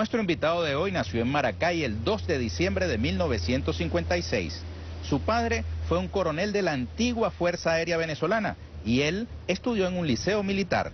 Nuestro invitado de hoy nació en Maracay el 2 de diciembre de 1956. Su padre fue un coronel de la antigua Fuerza Aérea Venezolana y él estudió en un liceo militar.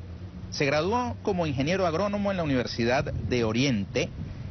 Se graduó como ingeniero agrónomo en la Universidad de Oriente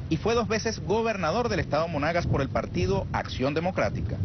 y fue dos veces gobernador del estado Monagas por el partido Acción Democrática.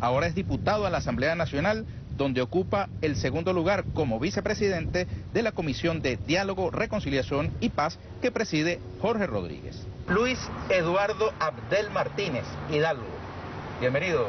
Ahora es diputado a la Asamblea Nacional, donde ocupa el segundo lugar como vicepresidente de la Comisión de Diálogo, Reconciliación y Paz que preside Jorge Rodríguez. Luis Eduardo Abdel Martínez, Hidalgo. Bienvenido.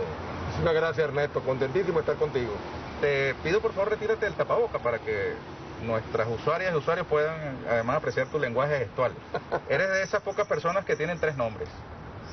Muchas gracias Ernesto, contentísimo de estar contigo. Te pido por favor retírate el tapaboca para que nuestras usuarias y usuarios puedan además apreciar tu lenguaje gestual. Eres de esas pocas personas que tienen tres nombres.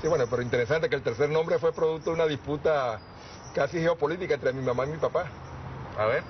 Sí, bueno, pero interesante que el tercer nombre fue producto de una disputa casi geopolítica entre mi mamá y mi papá. A ver.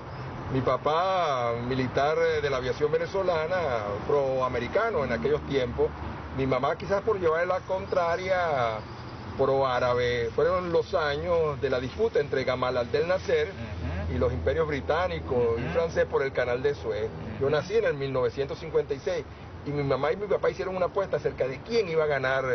Mi papá, militar de la aviación venezolana, proamericano en aquellos tiempos. Mi mamá quizás por llevar la contraria pro-árabe. Fueron los años de la disputa entre Gamal Abdel Nasser y los imperios británicos y francés por el canal de Suez. Yo nací en el 1956 y mi mamá y mi papá hicieron una apuesta acerca de quién iba a ganar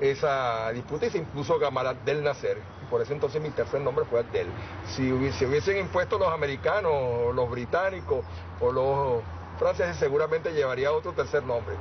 esa disputa y se impuso Gamal Abdel Nasser. Por eso entonces mi tercer nombre fue Abdel. Si hubiesen impuesto los americanos, los británicos o los franceses, seguramente llevaría otro tercer nombre.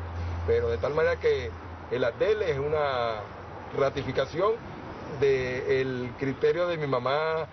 Pero de tal manera que el Abdel es una ratificación del criterio de mi mamá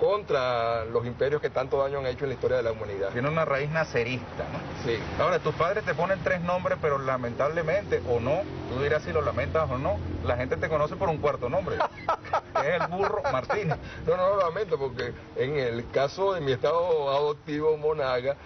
contra los imperios que tanto daño han hecho en la historia de la humanidad. Tiene una raíz nacerista, ¿no? Sí. Ahora, tus padres te ponen tres nombres, pero lamentablemente, o no, tú dirás si lo lamentas o no, la gente te conoce por un cuarto nombre, que es el burro Martínez. No, no, lo lamento, porque en el caso de mi estado adoptivo Monaga,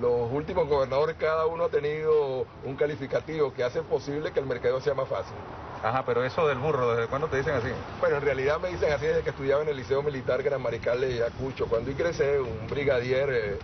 los últimos gobernadores cada uno ha tenido un calificativo que hace posible que el mercado sea más fácil. Ajá, pero eso del burro, ¿desde cuándo te dicen así? Bueno, en realidad me dicen así desde que estudiaba en el Liceo Militar Gran Mariscal de Ayacucho. Cuando ingresé, un brigadier eh,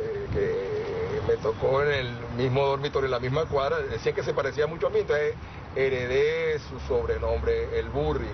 eh, que me tocó en el mismo dormitorio, en la misma cuadra, decía que se parecía mucho a mí, entonces heredé su sobrenombre, el Burri.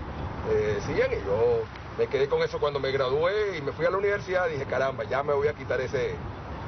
Eh, y yo me quedé con eso cuando me gradué y me fui a la universidad, dije, caramba, ya me voy a quitar ese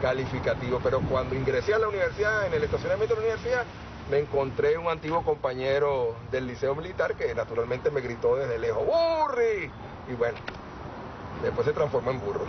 calificativo. Pero cuando ingresé a la universidad, en el estacionamiento de la universidad, me encontré un antiguo compañero del liceo militar que naturalmente me gritó desde lejos, ¡Burri! Y bueno, después se transformó en burro.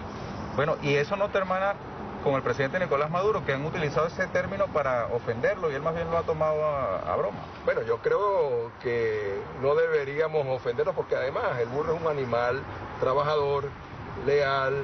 Bueno, y eso no te hermana con el presidente Nicolás Maduro, que han utilizado ese término para ofenderlo y él más bien lo ha tomado a, broma. Bueno, yo creo que no deberíamos ofenderlo porque además el burro es un animal trabajador, leal,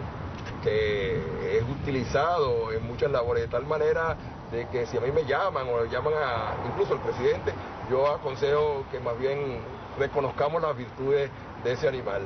que es utilizado en muchas labores de tal manera de que si a mí me llaman o llaman a incluso al presidente, yo aconsejo que más bien reconozcamos las virtudes de ese animal.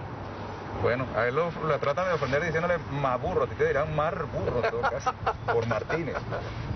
Bueno, a él lo, tratan de ofender diciéndole más burro, a ti te dirán mar burro en todo caso, por Martínez.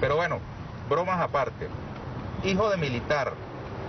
Pero bueno, bromas aparte. Hijo de militar,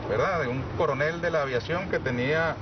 ¿verdad? De un coronel de la aviación que tenía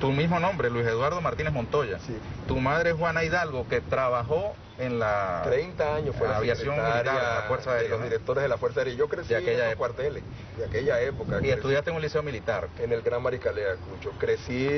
tu mismo nombre, Luis Eduardo Martínez Montoya. Sí. Tu madre Juana Hidalgo, que trabajó en la 30 años fue la aviación militar, la Fuerza de los directores de la Fuerza Aérea. Yo crecí de aquella en los cuarteles de aquella época. ¿Y estudiaste en un liceo militar? En el Gran Mariscal de Ayacucho. Crecí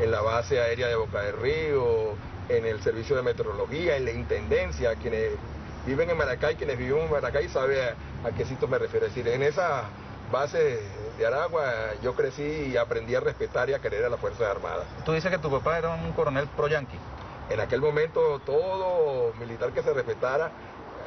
en la base aérea de Boca del Río, en el servicio de meteorología, en la intendencia, quienes viven en Maracay, quienes viven en Maracay saben a, qué sitio me refiero. Es decir, en esa base de Aragua yo crecí y aprendí a respetar y a querer a las Fuerzas Armadas. Tú dices que tu papá era un coronel pro-yanqui. En aquel momento todo militar que se respetara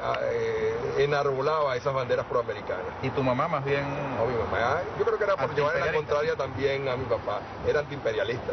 ah, eh, enarbolaba esas banderas proamericanas. ¿Y tu mamá más bien? No, mi mamá, yo creo que era por llevar en la contraria también a mi papá, era antiimperialista.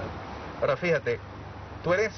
Ahora fíjate, tú eres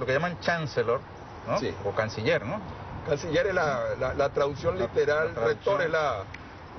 lo que llaman chancellor, ¿no? Sí. O canciller, ¿no? Canciller es la, traducción literal, rector es la...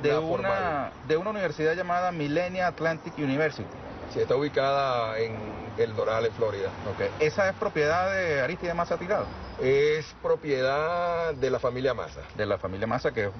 De, una, de una universidad llamada Millennium Atlantic University. Sí, está ubicada en El Doral, en Florida. Okay. ¿Esa es propiedad de Aristide Massa Tirado? Es propiedad de la familia Massa. De la familia Massa, que es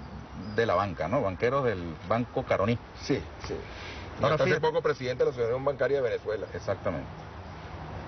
de la banca, ¿no? Banqueros del Banco Caroní. Sí, sí. Ahora, hasta hace poco presidente de la Asociación Bancaria de Venezuela. Exactamente.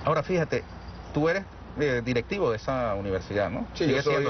Ahora, fíjate, tú eres eh, directivo de esa universidad, ¿no? Sí, yo soy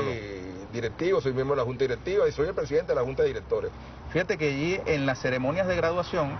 directivo, soy miembro de la Junta Directiva y soy el presidente de la Junta de Directores. Fíjate que allí en las ceremonias de graduación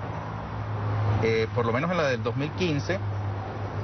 eh, por lo menos en la del 2015,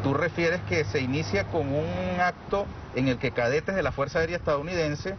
tú refieres que se inicia con un acto en el que cadetes de la Fuerza Aérea Estadounidense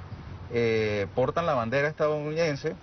eh, portan la bandera estadounidense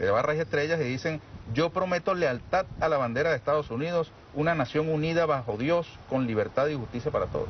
de barras y estrellas, y dicen, yo prometo lealtad a la bandera de Estados Unidos, una nación unida bajo Dios, con libertad y justicia para todos.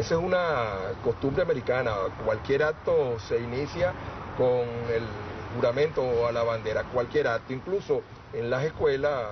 Esa es una costumbre americana. Cualquier acto se inicia con el juramento a la bandera. Cualquier acto, incluso en las escuelas,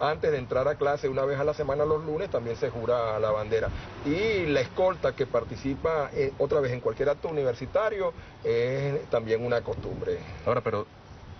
antes de entrar a clase una vez a la semana los lunes, también se jura a la bandera. Y la escolta que participa eh, otra vez en cualquier acto universitario es también una costumbre. Ahora, pero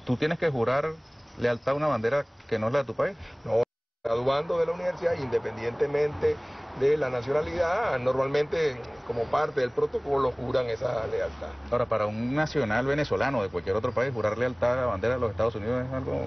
tú tienes que jurar lealtad a una bandera que no es la de tu país. No, graduando de la universidad, independientemente de la nacionalidad, normalmente como parte del protocolo juran esa lealtad. Ahora, para un nacional venezolano de cualquier otro país, jurar lealtad a la bandera de los Estados Unidos es algo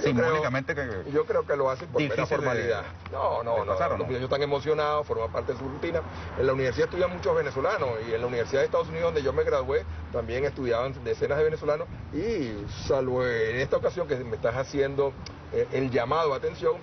simbólicamente creo, que... Yo creo que lo hacen por mera formalidad. no, no, no, no, Ellos están emocionados, forma parte de su rutina. En la universidad estudian muchos venezolanos y en la Universidad de Estados Unidos, donde yo me gradué, también estudiaban decenas de venezolanos y salvo en esta ocasión que me estás haciendo eh, el llamado a atención,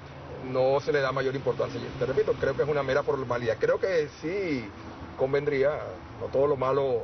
no se le da mayor importancia. Te repito, creo que es una mera formalidad. Creo que sí convendría, no todo lo malo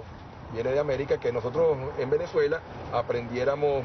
viene de América, que nosotros en Venezuela aprendiéramos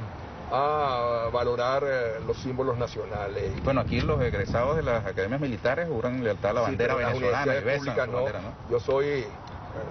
a valorar eh, los símbolos nacionales. Bueno, aquí los egresados de las academias militares juran lealtad a la bandera venezolana y besan ¿no? Yo soy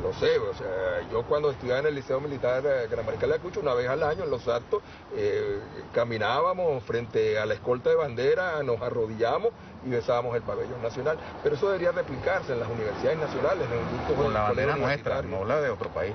lo sé, o sea, yo cuando estudiaba en el Liceo Militar eh, Gran Marca de Ayacucho, una vez al año en los actos, eh, caminábamos frente a la escolta de bandera, nos arrodillamos y besábamos el pabellón nacional. Pero eso debería replicarse en las universidades nacionales, en el grupo Con la bandera nuestra, no la de otro país.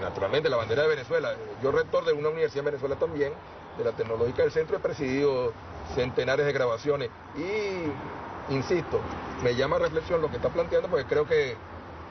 naturalmente, la bandera de Venezuela. Yo rector de una universidad en Venezuela también, de la Tecnológica del Centro, he presidido centenares de grabaciones y, insisto, me llama a reflexión lo que está planteando porque creo que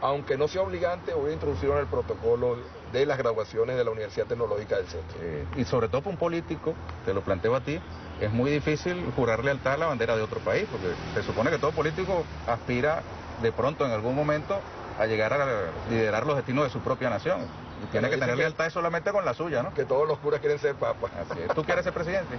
aunque no sea obligante, voy a introducirlo en el protocolo de las graduaciones de la Universidad Tecnológica del Centro. y sobre todo para un político, te lo planteo a ti, es muy difícil jurar lealtad a la bandera de otro país, porque se supone que todo político aspira de pronto en algún momento a llegar a liderar los destinos de su propia nación. Y tiene que tener lealtad solamente con la suya, ¿no? Que todos los curas quieren ser papas. ¿Tú quieres ser presidente?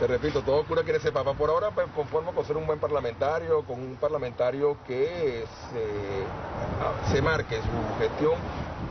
Te repito, todo cura quiere ser papa. Por ahora conformo con ser un buen parlamentario, con un parlamentario que se, se marque su gestión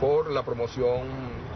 por la promoción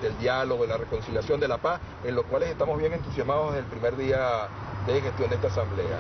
del diálogo, de la reconciliación, de la paz, en los cuales estamos bien entusiasmados desde el primer día de gestión de esta asamblea.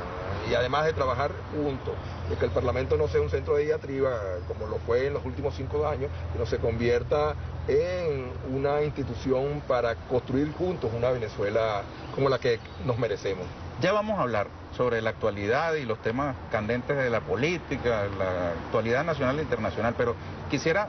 Y además de trabajar juntos, de que el Parlamento no sea un centro de diatriba como lo fue en los últimos cinco años, sino se convierta en una institución para construir juntos una Venezuela como la que nos merecemos. Ya vamos a hablar sobre la actualidad y los temas candentes de la política, la actualidad nacional e internacional, pero quisiera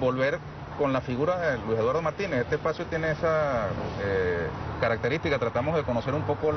volver con la figura de Luis Eduardo Martínez. Este espacio tiene esa eh, característica, tratamos de conocer un poco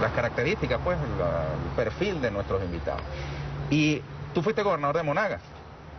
las características, pues, el perfil de nuestros invitados. Y tú fuiste gobernador de Monagas.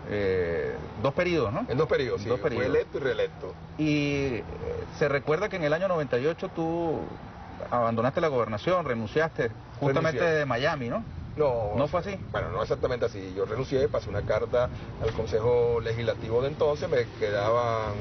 Eh, dos periodos, ¿no? En dos periodos, sí. Dos periodos. Fue electo y reelecto. Y eh, se recuerda que en el año 98 tú abandonaste la gobernación, renunciaste justamente de Miami, ¿no? No. ¿No fue así? Bueno, no exactamente así. Yo renuncié, pasé una carta al Consejo Legislativo de entonces, me quedaban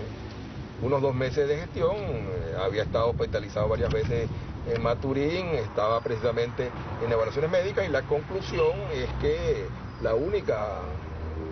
unos dos meses de gestión, eh, había estado hospitalizado varias veces en Maturín, estaba precisamente en evaluaciones médicas y la conclusión es que la única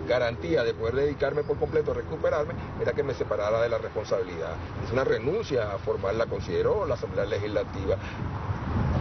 garantía de poder dedicarme por completo a recuperarme era que me separara de la responsabilidad. Es una renuncia formal, la consideró la Asamblea Legislativa.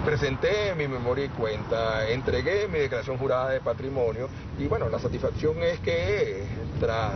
Presenté mi memoria y cuenta, entregué mi declaración jurada de patrimonio y bueno, la satisfacción es que tras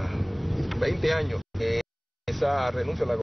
20 años esa renuncia a la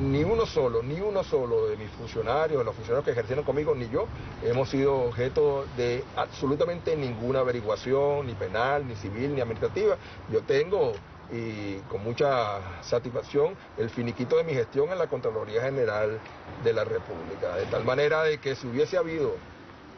ni uno solo, ni uno solo de mis funcionarios, de los funcionarios que ejercieron conmigo, ni yo, hemos sido objeto de absolutamente ninguna averiguación, ni penal, ni civil, ni administrativa. Yo tengo y con mucha satisfacción el finiquito de mi gestión en la Contraloría General de la República. De tal manera de que si hubiese habido,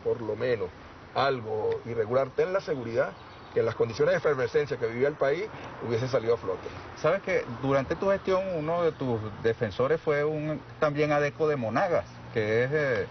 por lo menos, algo irregular, ten la seguridad que en las condiciones de efervescencia que vivía el país hubiese salido a flote. Sabes que durante tu gestión uno de tus defensores fue un también adeco de Monagas, que es eh,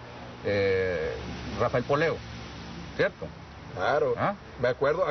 eh, Rafael Poleo, ¿cierto? Claro, ¿Ah? me acuerdo,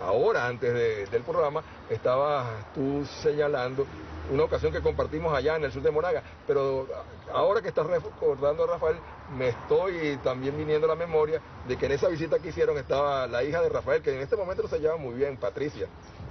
ahora antes del programa, estabas tú señalando una ocasión que compartimos allá en el sur de Monaga, pero ahora que estás recordando a Rafael, me estoy también viniendo a la memoria de que en esa visita que hicieron estaba la hija de Rafael, que en este momento se llama muy bien, Patricia.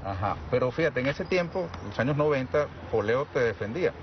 Ajá, pero fíjate, en ese tiempo, en los años 90, Poleo te defendía.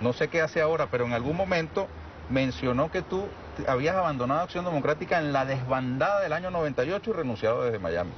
no sé qué hace ahora, pero en algún momento mencionó que tú habías abandonado Acción Democrática en la desbandada del año 98 y renunciado desde Miami.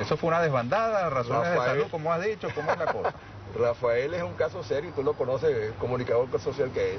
Eso fue una desbandada, razones de salud, como has dicho, ¿cómo es la cosa? Rafael es un caso serio, tú lo conoces, comunicador social que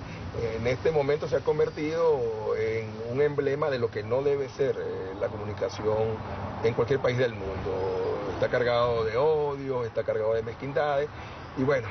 en este momento se ha convertido en un emblema de lo que no debe ser eh, la comunicación en cualquier país del mundo. Está cargado de odio, está cargado de mezquindades y bueno,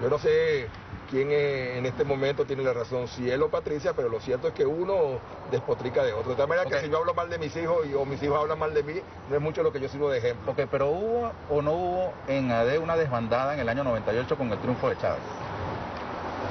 yo no sé quién en este momento tiene la razón, si él o Patricia, pero lo cierto es que uno despotrica de otro. De tal manera que si yo hablo mal de mis hijos y, o mis hijos hablan mal de mí, no es mucho lo que yo sirvo de ejemplo. Ok, pero hubo o no hubo en AD una desbandada en el año 98 con el triunfo de Chávez.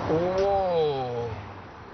Hubo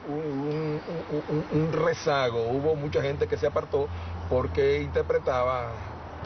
un rezago, hubo mucha gente que se apartó porque interpretaba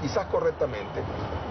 quizás correctamente,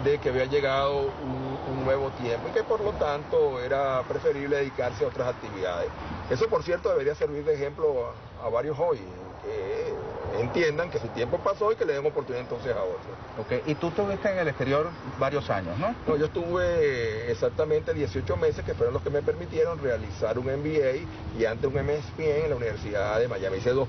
de que había llegado un, nuevo tiempo y que por lo tanto era preferible dedicarse a otras actividades. Eso, por cierto, debería servir de ejemplo a, a varios hoy, que entiendan que su tiempo pasó y que le den oportunidad entonces a otros. Okay. Y tú estuviste en el exterior varios años, ¿no? No, yo estuve exactamente 18 meses que fueron los que me permitieron realizar un MBA y antes un MSP en la Universidad de Miami. Hice dos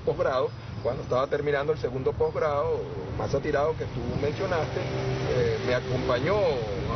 posgrados. Cuando estaba terminando el segundo posgrado, más atirado que tú mencionaste, eh, me acompañó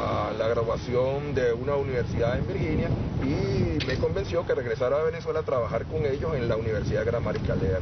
a la graduación de una universidad en Virginia y me convenció que regresara a Venezuela a trabajar con ellos en la Universidad Gramariscal de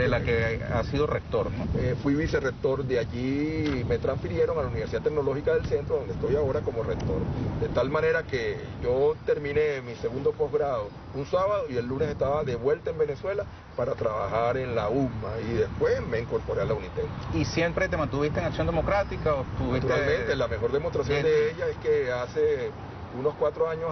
De la que ha sido rector. Eh, fui vicerrector de allí, me transfirieron a la Universidad Tecnológica del Centro, donde estoy ahora como rector. De tal manera que yo terminé mi segundo posgrado un sábado y el lunes estaba de vuelta en Venezuela para trabajar en la UMA y después me incorporé a la UNITEC. ¿Y siempre te mantuviste en Acción Democrática o estuviste...? Naturalmente, la mejor demostración de ella es que hace unos cuatro años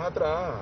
atrás,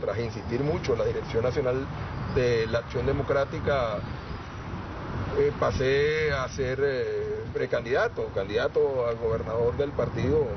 tras insistir mucho, la Dirección Nacional de la Acción Democrática eh, pasé a ser eh, precandidato, candidato al gobernador del partido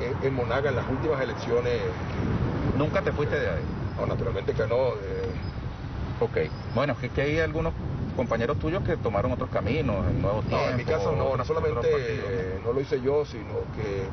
eh, en, Monaga en las últimas elecciones. ¿Nunca te fuiste de ahí? No, naturalmente que no. Ok, bueno, es que hay algunos compañeros tuyos que tomaron otros caminos, en nuevos No, en mi caso no, no solamente ¿no? lo hice yo, sino que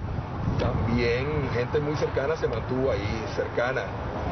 también gente muy cercana se mantuvo ahí, cercana,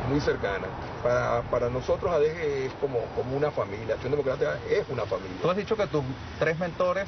muy cercana. Para, para nosotros ADG es como, como una familia, Acción Democrática es una familia. Tú has dicho que tus tres mentores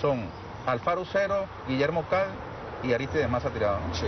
son Alfaro Cero, Guillermo Cal y Aristides Maza Tirado. Sí,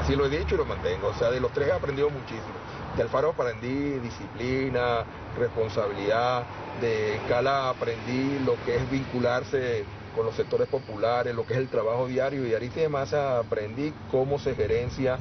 así lo he dicho y lo mantengo. O sea, de los tres he aprendido muchísimo. De Alfaro aprendí disciplina, responsabilidad, de Cala aprendí lo que es vincularse con los sectores populares, lo que es el trabajo diario y de Aristides Maza aprendí cómo se gerencia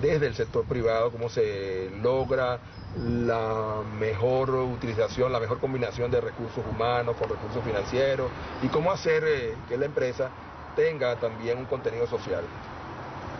desde el sector privado, cómo se logra la mejor utilización, la mejor combinación de recursos humanos con recursos financieros y cómo hacer eh, que la empresa tenga también un contenido social.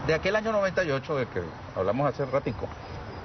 De aquel año 98 de que hablamos hace ratico,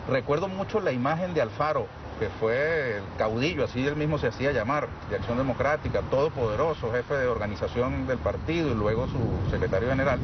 recuerdo mucho la imagen de Alfaro, que fue el caudillo, así él mismo se hacía llamar, de Acción Democrática, todopoderoso, jefe de organización del partido y luego su secretario general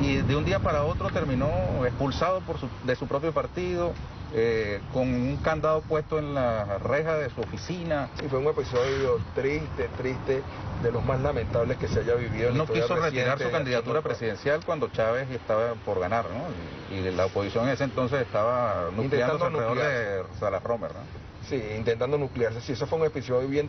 y de un día para otro terminó expulsado por de su propio partido, eh, con un candado puesto en la reja de su oficina. Sí, fue un episodio triste, triste, de los más lamentables que se haya vivido. Él no quiso retirar su candidatura presidencial cuando Chávez estaba por ganar, ¿no? Y, la oposición en ese entonces estaba nucleándose alrededor de Salas Romer, ¿no? Sí, intentando nuclearse. Sí, eso fue un episodio bien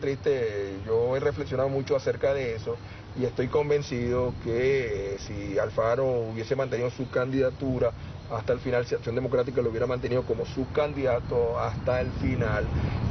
triste. Yo he reflexionado mucho acerca de eso y estoy convencido que eh, si Alfaro hubiese mantenido su candidatura hasta el final, si Acción Democrática lo hubiera mantenido como su candidato hasta el final,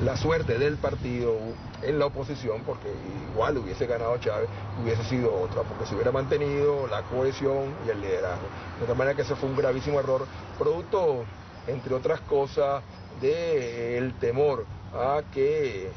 la suerte del partido en la oposición, porque igual hubiese ganado Chávez, hubiese sido otra, porque se hubiera mantenido la cohesión y el liderazgo. De tal manera que ese fue un gravísimo error, producto, entre otras cosas, del temor a que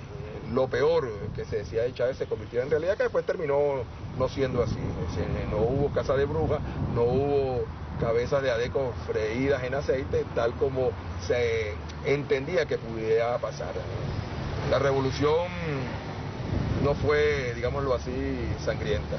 lo peor que se decía de Chávez se convirtiera en realidad, que después terminó no siendo así. No hubo casa de bruja, no hubo cabezas de adeco freídas en aceite, tal como se entendía que pudiera pasar. La revolución no fue, digámoslo así, sangrienta.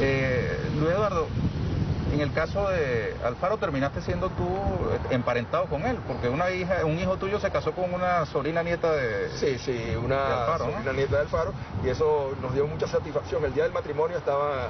Eh, Luis Eduardo, en el caso de Alfaro terminaste siendo tú emparentado con él, porque una hija, un hijo tuyo se casó con una sobrina nieta de Sí, sí, una sobrina nieta de Alfaro, y eso nos dio mucha satisfacción. El día del matrimonio estaba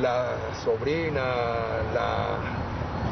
la sobrina, la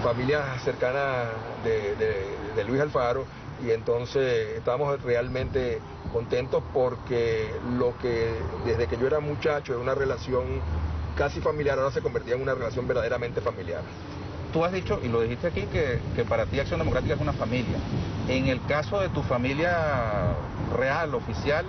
familia cercana de, Luis Alfaro, y entonces estábamos realmente contentos porque lo que desde que yo era muchacho era una relación casi familiar, ahora se convertía en una relación verdaderamente familiar. Tú has dicho, y lo dijiste aquí, que, para ti Acción Democrática es una familia. En el caso de tu familia real, oficial,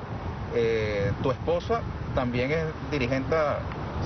eh, tu esposa también es dirigente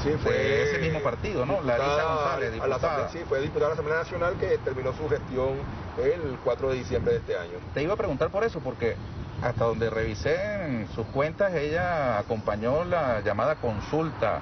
sí, fue de ese mismo partido, ¿no? Larisa González, diputada. sí, fue diputada de la Asamblea Nacional que terminó su gestión el 4 de diciembre de este año. Te iba a preguntar por eso, porque hasta donde revisé sus cuentas, ella acompañó la llamada consulta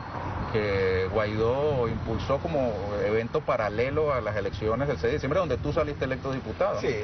que Guaidó impulsó como evento paralelo a las elecciones del 6 de diciembre, donde tú saliste electo diputado. Sí,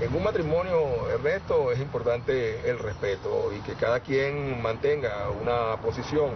en un matrimonio, Ernesto, es importante el respeto y que cada quien mantenga una posición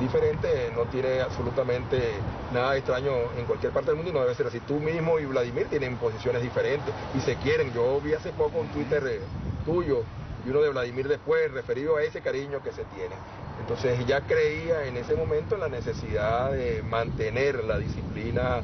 diferente, no tiene absolutamente nada extraño en cualquier parte del mundo y no debe ser así. Tú mismo y Vladimir tienen posiciones diferentes y se quieren. Yo vi hace poco un Twitter eh, tuyo y uno de Vladimir después referido a ese cariño que se tiene. Entonces ya creía en ese momento en la necesidad de mantener la disciplina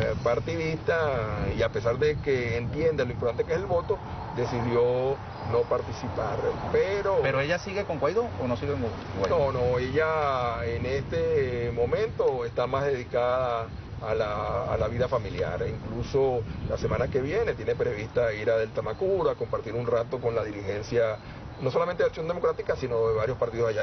eh, partidista y a pesar de que entiende lo importante que es el voto, decidió no participar. Pero, ¿Pero ella sigue con Guaidó o no sigue con Guaidó? No, no, ella en este momento está más dedicada a la, a la, vida familiar. E incluso la semana que viene tiene prevista ir a Delta Macura, compartir un rato con la dirigencia, no solamente de Acción Democrática, sino de varios partidos allá.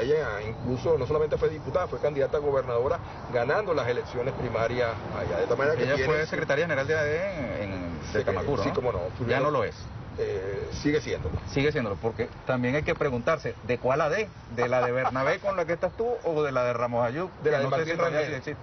Ella incluso no solamente fue diputada, fue candidata a gobernadora ganando las elecciones primarias allá. De manera que ella fue secretaria general de ADE en, Delta Macura, Sí, como no. ya no lo es. Eh, sigue siendo. Sigue siéndolo, porque también hay que preguntarse, ¿de cuál AD? ¿De la de Bernabé con la que estás tú o de la de Ramos Ayú? De la de Martín Rangel.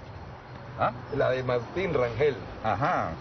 ¿Ah? La de Martín Rangel. Ajá.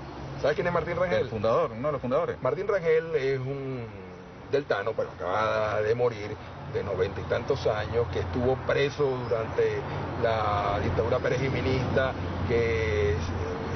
¿Sabes quién es Martín Rangel? El fundador, uno de los fundadores. Martín Rangel es un deltano, pero acaba de morir de noventa y tantos años, que estuvo preso durante la dictadura perejiminista, que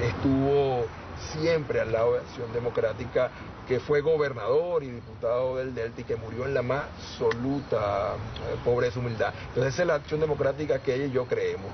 estuvo siempre al lado de Acción Democrática, que fue gobernador y diputado del Delta y que murió en la más absoluta eh, pobreza humildad. Entonces esa es la Acción Democrática que ella y yo creemos,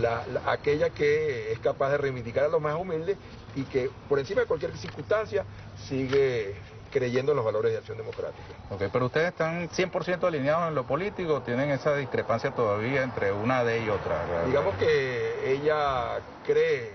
la, aquella que es capaz de reivindicar a los más humildes y que por encima de cualquier circunstancia sigue creyendo en los valores de acción democrática. Ok, pero ustedes están 100% alineados en lo político, tienen esa discrepancia todavía entre una de y otra. Digamos que ella cree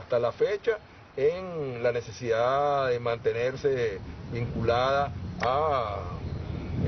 hasta la fecha en la necesidad de mantenerse vinculada a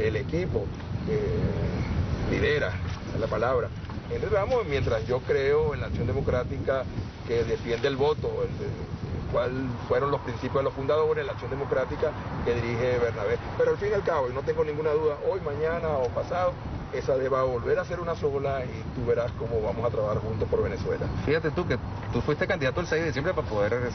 el equipo que lidera, la palabra. En el ramo, mientras yo creo en la acción democrática que defiende el voto, el, cuál fueron los principios de los fundadores, la acción democrática que dirige Bernabé. Pero al fin y al cabo, y no tengo ninguna duda, hoy, mañana o pasado, esa deba volver a ser una sola y tú verás cómo vamos a trabajar juntos por Venezuela. Fíjate tú que tú fuiste candidato el 6 de diciembre para poder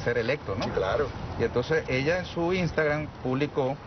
ser electo, ¿no? Sí, claro. Y entonces ella en su Instagram publicó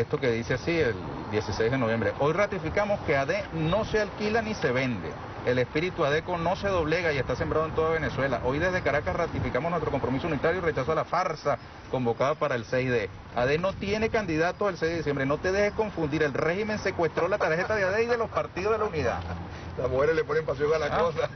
esto que dice así el 16 de noviembre. Hoy ratificamos que AD no se alquila ni se vende. El espíritu ADECO no se doblega y está sembrado en toda Venezuela. Hoy desde Caracas ratificamos nuestro compromiso unitario y rechazo a la farsa convocada para el 6D. AD no tiene candidato el 6 de diciembre. No te dejes confundir. El régimen secuestró la tarjeta de AD y de los partidos de la unidad. Las mujeres le ponen pasión a la ah. cosa.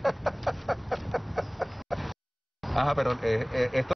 Ajá, pero eh, eh, esto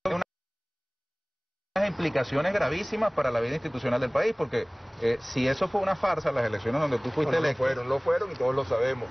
implicaciones gravísimas para la vida institucional del país, porque eh, si eso fue una farsa, las elecciones donde tú fuiste electo... Lo fueron, lo fueron y todos lo sabemos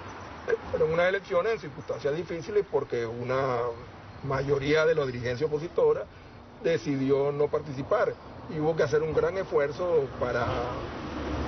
pero en unas elecciones en circunstancias difíciles porque una mayoría de la dirigencia opositora decidió no participar y hubo que hacer un gran esfuerzo para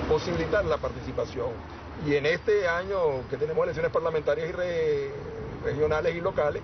posibilitar la participación. Y en este año que tenemos elecciones parlamentarias y regionales y locales,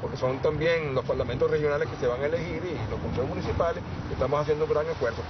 porque son también los parlamentos regionales que se van a elegir y los consejos municipales, estamos haciendo un gran esfuerzo.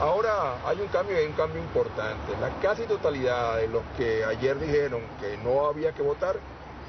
Ahora hay un cambio y hay un cambio importante. La casi totalidad de los que ayer dijeron que no había que votar,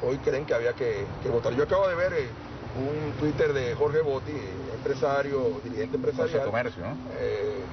hoy creen que había que, votar. Yo acabo de ver eh, un Twitter de Jorge Botti, empresario, dirigente empresarial, comercio, eh,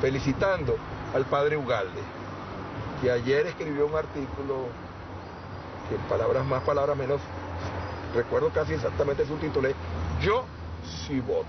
felicitando al padre Ugalde, que ayer escribió un artículo que palabras más, palabras menos, recuerdo casi exactamente su título, es Yo sí voto.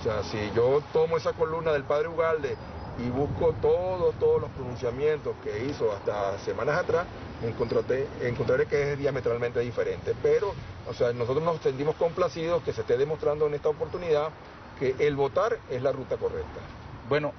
O sea, si yo tomo esa columna del padre Ugalde y busco todos, todos los pronunciamientos que hizo hasta semanas atrás, encontraré, encontraré que es diametralmente diferente. Pero, o sea, nosotros nos sentimos complacidos que se esté demostrando en esta oportunidad que el votar es la ruta correcta. Bueno,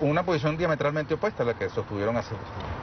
una posición diametralmente opuesta a la que sostuvieron hace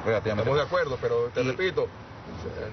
relativamente. Estamos de acuerdo, pero te repito,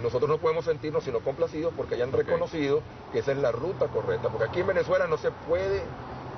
nosotros no podemos sentirnos sino complacidos porque hayan reconocido que esa es la ruta correcta, porque aquí en Venezuela no se puede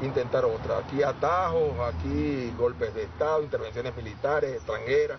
intentar otra. Aquí atajos, aquí golpes de Estado, intervenciones militares, extranjeras.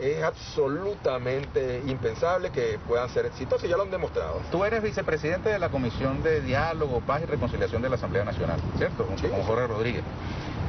Es absolutamente impensable que puedan ser exitosos, y ya lo han demostrado. Tú eres vicepresidente de la Comisión de Diálogo, Paz y Reconciliación de la Asamblea Nacional, ¿cierto? Con Jorge Rodríguez.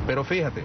Pero fíjate,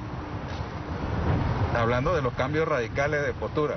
hablando de los cambios radicales de postura,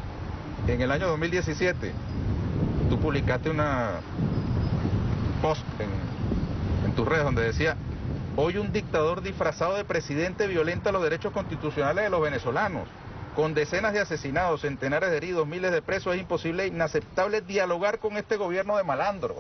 en el año 2017 tú publicaste una post en, en tus redes donde decía Hoy un dictador disfrazado de presidente violenta los derechos constitucionales de los venezolanos. Con decenas de asesinados, centenares de heridos, miles de presos, es imposible e inaceptable dialogar con este gobierno de malandros.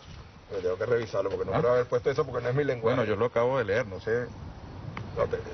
tengo que revisarlo porque no ¿Ah? quiero haber puesto eso porque no es mi lenguaje. Bueno, yo lo acabo de leer, no sé.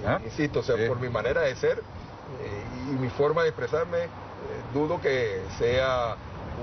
¿Ah? Insisto, o sea, por mi manera de ser eh, y mi forma de expresarme, dudo que sea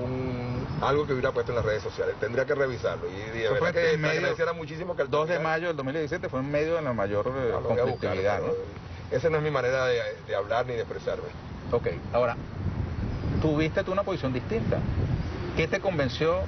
un, algo que hubiera puesto en las redes sociales. Tendría que revisarlo. Y de verdad que me agradeciera muchísimo que el 2 de mayo del 2017 fue en medio de la mayor eh, conflictividad. Esa no es mi manera de, de, hablar ni de expresarme. Ok, ahora, tuviste tú una posición distinta. ¿Qué te convenció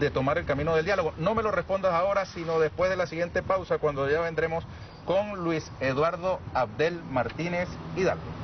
de tomar el camino del diálogo? No me lo respondas ahora, sino después de la siguiente pausa, cuando ya vendremos con Luis Eduardo Abdel Martínez Hidalgo.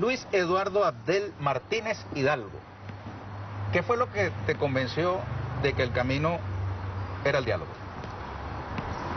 Luis Eduardo Abdel Martínez Hidalgo. ¿Qué fue lo que te convenció de que el camino era el diálogo?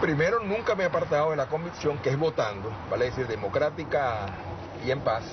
Primero, nunca me he apartado de la convicción que es votando, vale decir, democrática y en paz,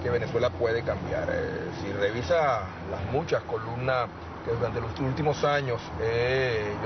que Venezuela puede cambiar. Eh, si revisa las muchas columnas que durante los últimos años yo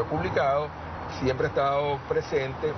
he publicado, siempre ha estado presente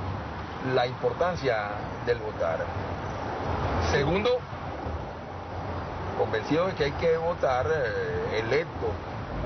la importancia del votar. Segundo, convencido de que hay que votar eh, electo.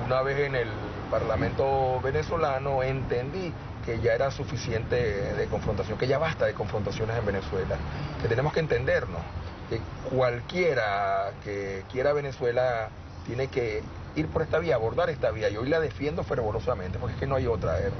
Una vez en el Parlamento venezolano, entendí que ya era suficiente de confrontación, que ya basta de confrontaciones en Venezuela, que tenemos que entendernos, que cualquiera que quiera Venezuela tiene que ir por esta vía, abordar esta vía, y hoy la defiendo fervorosamente, porque es que no hay otra, R,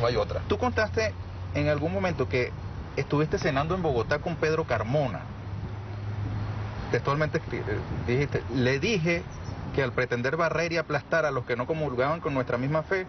no hay otra. Tú contaste en algún momento que estuviste cenando en Bogotá con Pedro Carmona, textualmente eh, dijiste, le dije que al pretender barrer y aplastar a los que no comulgaban con nuestra misma fe,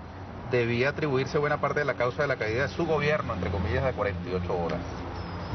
debía atribuirse buena parte de la causa de la caída de su gobierno, entre comillas, de 48 horas.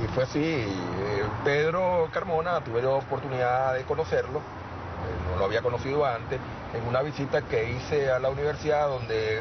Y fue así. Eh, Pedro Carmona, tuve la oportunidad de conocerlo, eh, no lo había conocido antes, en una visita que hice a la universidad donde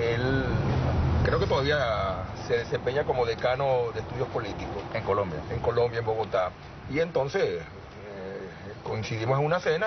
él creo que todavía se desempeña como decano de estudios políticos. En Colombia. En Colombia, en Bogotá. Y entonces coincidimos en una cena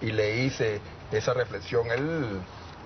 y, le hice esa reflexión. Él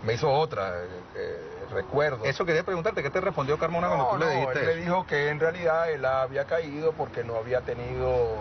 me hizo otra, eh, recuerdo. Eso quería preguntarte, ¿qué te respondió Carmona cuando tú le dijiste él me dijo que en realidad él había caído porque no había tenido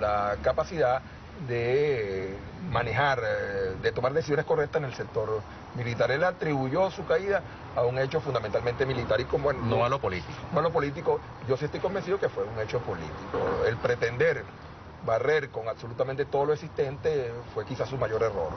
la capacidad de manejar, eh, de tomar decisiones correctas en el sector militar. Él atribuyó su caída a un hecho fundamentalmente militar y como... No a lo político. No a lo político. Yo sí estoy convencido que fue un hecho político. El pretender barrer con absolutamente todo lo existente fue quizás su mayor error.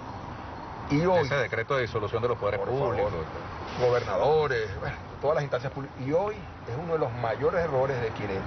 Y hoy, Ese decreto de disolución de los poderes públicos. gobernadores, todas las instancias públicas. Y hoy es uno de los mayores errores de quienes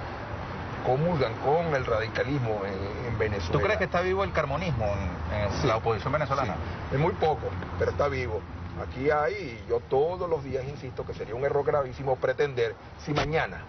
comulgan con el radicalismo en, Venezuela. ¿Tú crees que está vivo el carmonismo en, la oposición venezolana? Es muy poco, pero está vivo. Aquí hay, yo todos los días insisto que sería un error gravísimo pretender, si mañana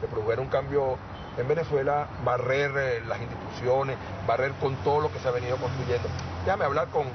se produjera un cambio en Venezuela, barrer eh, las instituciones, barrer con todo lo que se ha venido construyendo. Déjame hablar con,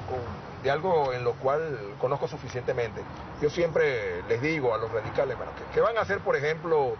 de algo en lo cual conozco suficientemente. Yo siempre les digo a los radicales, bueno, ¿qué, van a hacer, por ejemplo,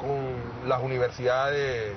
con las universidades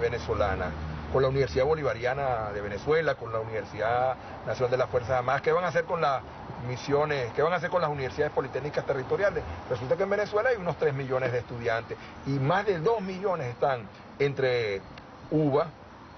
venezolanas? con la Universidad Bolivariana de Venezuela, con la Universidad Nacional de las Fuerzas Armadas, ¿qué van a hacer con la misiones, ¿qué van a hacer con las universidades politécnicas territoriales? Resulta que en Venezuela hay unos 3 millones de estudiantes y más de 2 millones están entre UBA,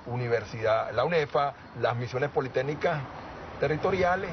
Universidad, la UNEFA, las misiones politécnicas territoriales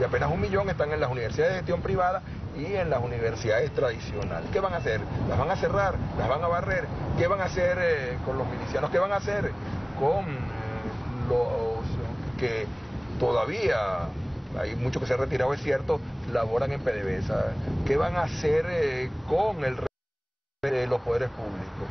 y apenas un millón están en las universidades de gestión privada y en las universidades tradicionales. ¿Qué van a hacer? ¿Las van a cerrar? ¿Las van a barrer? ¿Qué van a hacer eh, con los milicianos? ¿Qué van a hacer con los que todavía hay muchos que se han retirado, es cierto, laboran en PDVSA. ¿Qué van a hacer eh, con el de los poderes públicos?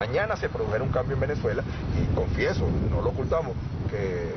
Mañana se produjera un cambio en Venezuela y confieso, no lo ocultamos, que eh,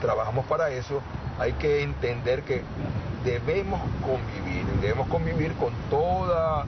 trabajamos para eso. Hay que entender que debemos convivir, debemos convivir con toda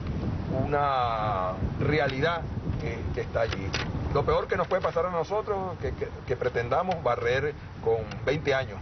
una realidad que, está allí. Lo peor que nos puede pasar a nosotros, que, que, pretendamos barrer con 20 años.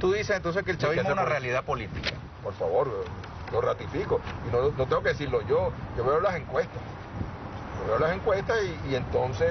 Tú dices entonces que el chavismo es una realidad política. Por favor, lo ratifico. Y no, no tengo que decirlo yo, yo veo las encuestas. Yo veo las encuestas y, entonces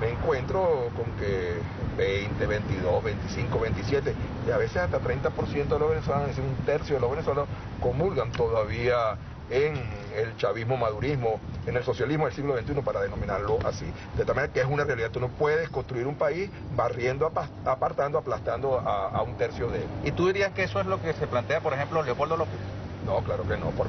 me encuentro con que 20, 22, 25, 27 y a veces hasta 30% de los venezolanos, es un tercio de los venezolanos comulgan todavía en el chavismo madurismo, en el socialismo del siglo XXI, para denominarlo así. De tal manera que es una realidad. Tú no puedes construir un país barriendo, apartando, aplastando a, un tercio de él. ¿Y tú dirías que eso es lo que se plantea, por ejemplo, Leopoldo López? No, claro que no, por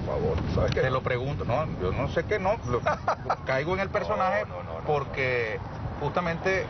favor. ¿Sabes qué? Te lo pregunto, no, yo no sé qué no, caigo en el personaje porque justamente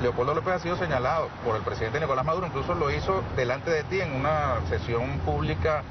Leopoldo López ha sido señalado por el presidente Nicolás Maduro, incluso lo hizo delante de ti en una sesión pública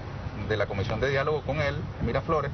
de la Comisión de Diálogo con él, Miraflores,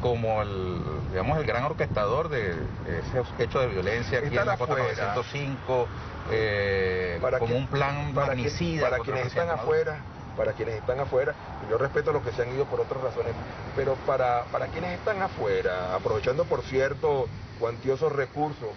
como el, digamos, el gran orquestador de ese hecho de violencia aquí en la Cota 905, eh, como un plan para para quienes están afuera, para quienes están afuera, yo respeto a los que se han ido por otras razones, pero para, para quienes están afuera, aprovechando por cierto cuantiosos recursos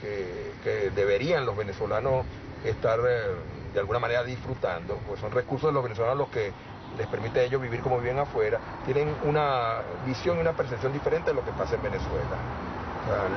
que, que deberían los venezolanos estar eh, de alguna manera disfrutando, pues son recursos de los venezolanos los que les permite a ellos vivir como viven afuera, tienen una visión y una percepción diferente de lo que pasa en Venezuela.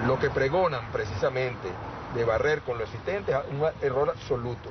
lo que pregonan precisamente de barrer con lo existente es un error absoluto.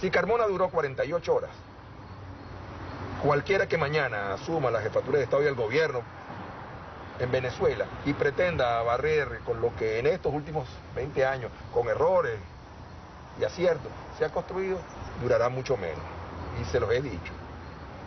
Si Carmona duró 48 horas, cualquiera que mañana asuma la jefatura de Estado y el gobierno en Venezuela y pretenda barrer con lo que en estos últimos 20 años, con errores y aciertos, se ha construido, durará mucho menos. Y se los he dicho.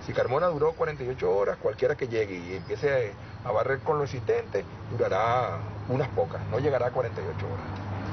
Si Carmona duró 48 horas, cualquiera que llegue y empiece a, barrer con lo existente, durará unas pocas, no llegará a 48 horas.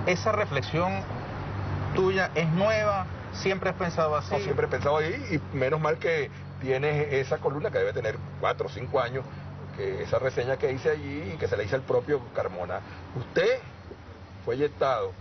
Esa reflexión tuya es nueva, siempre has pensado así. siempre he pensado ahí y menos mal que tienes esa columna que debe tener 4 o 5 años, que esa reseña que hice allí y que se le hice al propio Carmona. Usted fue eyectado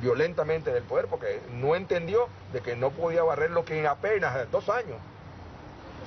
violentamente del poder porque no entendió de que no podía barrer lo que en apenas dos años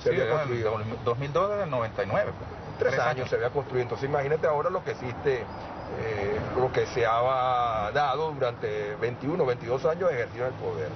se había construido. 2002 desde el 99. Tres, años, años, se había construido. Entonces imagínate ahora lo que existe, eh, lo que se ha dado durante 21, 22 años de ejercicio del poder.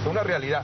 Es una realidad.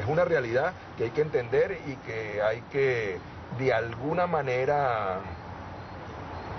Es una realidad que hay que entender y que hay que, de alguna manera,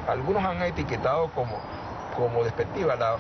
algunos han etiquetado como, como despectiva la,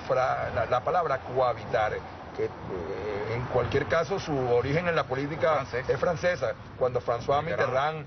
la palabra cohabitar que eh, en cualquier caso su origen en la política es francesa, cuando François Mitterrand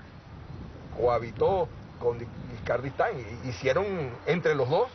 cohabitó con Giscard d'Estaing, hicieron entre los dos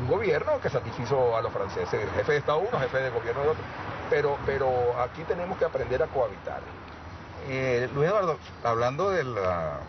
un gobierno que satisfizo a los franceses, el jefe de Estado uno, jefe de gobierno de otro, pero, pero aquí tenemos que aprender a cohabitar. Eh, Luis Eduardo, hablando de la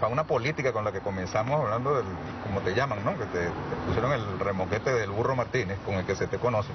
fauna política con la que comenzamos, hablando del, como te llaman, ¿no? Que te pusieron el remoquete del burro Martínez, con el que se te conoce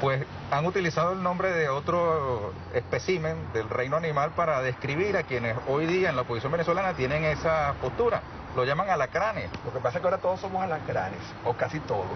pues han utilizado el nombre de otro espécimen del reino animal para describir a quienes hoy día en la oposición venezolana tienen esa postura. Lo llaman alacranes. Lo que pasa es que ahora todos somos alacranes, o casi todos.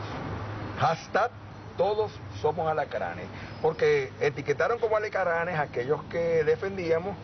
Hashtag todos somos alacranes, porque etiquetaron como alacranes aquellos que defendíamos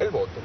el voto.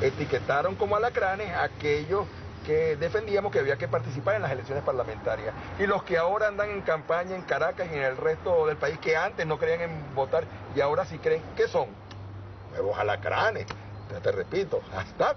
Etiquetaron como alacranes aquellos que defendíamos que había que participar en las elecciones parlamentarias. Y los que ahora andan en campaña en Caracas y en el resto del país, que antes no creían en votar y ahora sí creen, ¿qué son? Nuevos alacranes. Te, te repito, hasta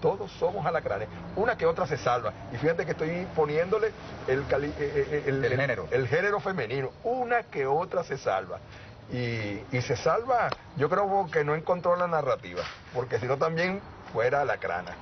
todos somos alacranes. Una que otra se salva. Y fíjate que estoy poniéndole el, eh, eh, eh, género. el género femenino. Una que otra se salva. Y, y, se salva, yo creo que no encontró la narrativa, porque si no también fuera alacrana.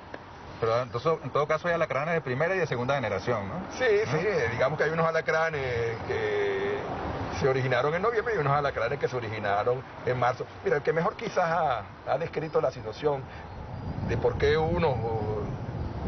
Pero entonces, en todo caso hay alacranes de primera y de segunda generación, ¿no? Sí, sí, digamos que hay unos alacranes que se originaron en noviembre y unos alacranes que se originaron en marzo. Mira, el que mejor quizás ha, descrito la situación de por qué unos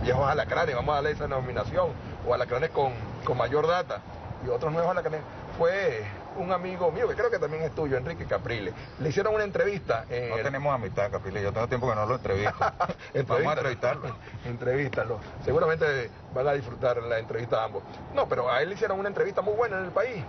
viejos alacranes, vamos a darle esa denominación, o alacranes con, con mayor data, y otros nuevos alacranes, fue un amigo mío, que creo que también es tuyo, Enrique Capriles. Le hicieron una entrevista. no tenemos amistad, Capriles. Yo tengo tiempo que no lo entrevisto. Vamos a entrevistarlo. Entrevístalo. Seguramente van a disfrutar la entrevista a ambos. No, pero a él le hicieron una entrevista muy buena en el país.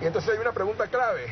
Y entonces hay una pregunta clave.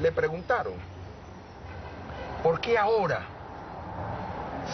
Le preguntaron, ¿por qué ahora?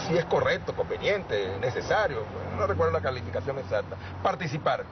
Si es correcto, conveniente, necesario, no recuerdo la calificación exacta, participar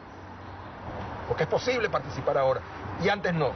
porque es posible participar ahora y antes no.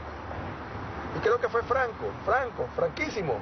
Y creo que fue franco, franco, franquísimo,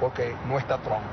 porque no está Trump.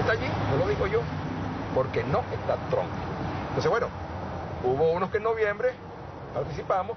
Está allí, no lo digo yo, porque no está Trump. Entonces, bueno, hubo unos que en noviembre participamos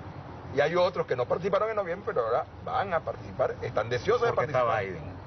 y hay otros que no participaron en noviembre, pero ahora van a participar, están deseosos de participar. Porque está Biden.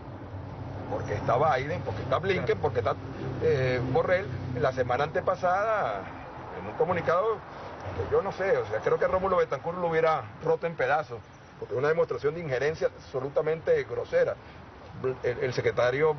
Porque está Biden, porque está Blinken, porque está eh, Borrell. La semana antepasada, en un comunicado, yo no sé, o sea, creo que Rómulo Betancourt lo hubiera roto en pedazos, porque es una demostración de injerencia absolutamente grosera. El, secretario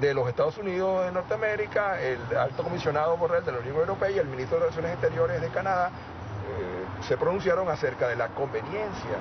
de los Estados Unidos de Norteamérica, el alto comisionado Borrell de la Unión Europea y el ministro de Relaciones Exteriores de Canadá eh, se pronunciaron acerca de la conveniencia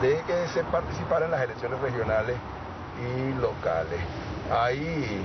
de que se participara en las elecciones regionales y locales. Hay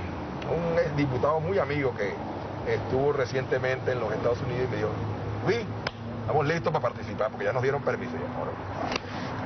un diputado muy amigo que estuvo recientemente en los Estados Unidos y me dijo, Uy, estamos listos para participar porque ya nos dieron permiso.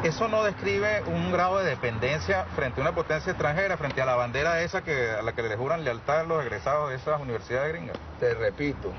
¿Eso no describe un grado de dependencia frente a una potencia extranjera, frente a la bandera esa que, a la que le juran lealtad los egresados de esas universidades gringas? Te repito,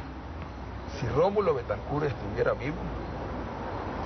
si Rómulo Betancourt estuviera vivo,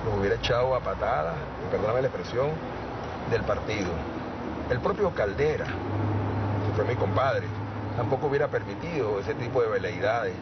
lo hubiera echado a patadas, perdóname la expresión, del partido. El propio Caldera, que fue mi compadre, tampoco hubiera permitido ese tipo de veleidades.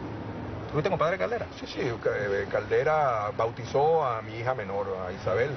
¿Tuviste compadre Caldera? Sí, sí, eh, Caldera bautizó a mi hija menor, a Isabel.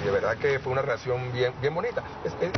Y de verdad que fue una relación bien, bien bonita.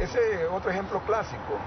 ese otro ejemplo clásico.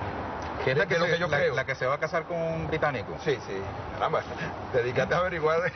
Que es la que, lo que yo creo. La que se va a casar con un británico. Sí, sí. Caramba, dedícate a averiguar.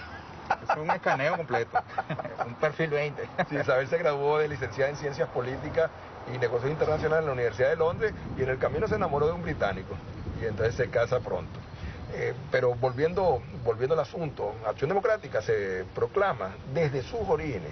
Es un escaneo completo, un perfil 20. Sí, Isabel se graduó de licenciada en Ciencias Políticas y Negocios Internacionales en la Universidad de Londres y en el camino se enamoró de un británico y entonces se casa pronto. Eh, pero volviendo, volviendo al asunto, Acción Democrática se proclama desde sus orígenes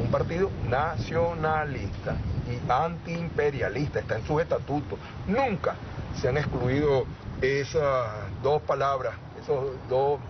un partido nacionalista y antiimperialista, está en sus estatutos. Nunca se han excluido esas dos palabras, esos dos,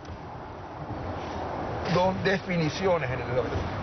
dos definiciones en el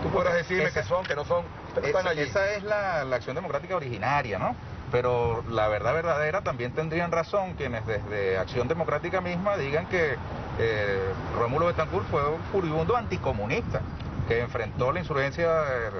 Tú podrás decirme que son, que no son, pero están allí. Esa es la acción democrática originaria, ¿no? Pero la verdad verdadera también tendrían razón quienes desde Acción Democrática misma digan que eh, Rómulo Betancourt fue un furibundo anticomunista que enfrentó la insurgencia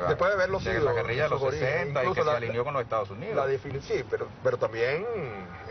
Después de, verlo de la guerrilla de los 60 y que se alineó con los Estados Unidos. La sí, pero, pero también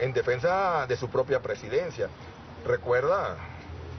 en defensa de su propia presidencia. Recuerda,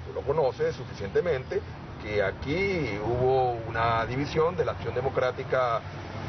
tú lo conoces suficientemente, que aquí hubo una división de la acción democrática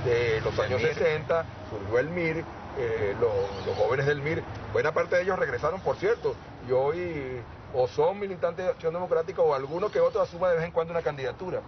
de los años 60, surgió el MIR, eh, los, jóvenes del MIR, buena parte de ellos regresaron, por cierto, y hoy o son militantes de Acción Democrática o alguno que otro asuma de vez en cuando una candidatura.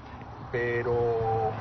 Pero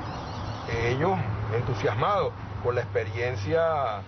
ellos, entusiasmados con la experiencia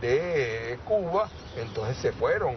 de Cuba, entonces se fueron.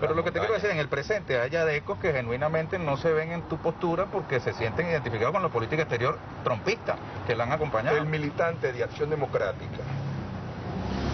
Pero lo que te quiero decir, en el presente hay adecos que genuinamente no se ven en tu postura porque se sienten identificados con la política exterior trompista que la han acompañado. El militante de Acción Democrática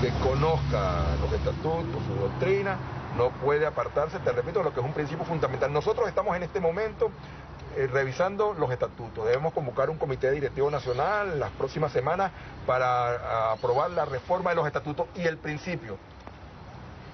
que conozca los estatutos, su doctrina, no puede apartarse, te repito, lo que es un principio fundamental. Nosotros estamos en este momento eh, revisando los estatutos. Debemos convocar un comité directivo nacional las próximas semanas para aprobar la reforma de los estatutos y el principio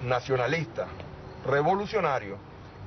nacionalista, revolucionario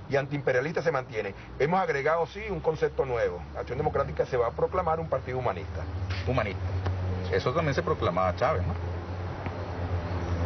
y antiimperialista se mantiene. Hemos agregado, sí, un concepto nuevo. Acción Democrática se va a proclamar un partido humanista. Humanista. Eso también se proclamaba Chávez, ¿no?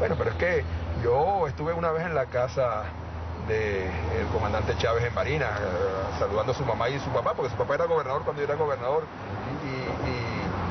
Bueno, pero es que yo estuve una vez en la casa del comandante Chávez en Marina, eh, saludando a su mamá y su papá, porque su papá era gobernador cuando yo era gobernador.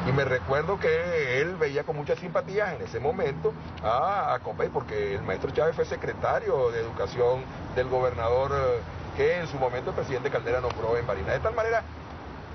Y, me recuerdo que él veía con mucha simpatía en ese momento a, a Copey, porque el maestro Chávez fue secretario de Educación del gobernador eh, que en su momento el presidente Caldera nombró en Marina. De tal manera,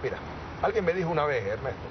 mira, alguien me dijo una vez, Ernesto,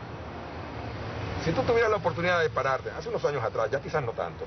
si tú tuvieras la oportunidad de pararte, hace unos años atrás, ya quizás no tanto,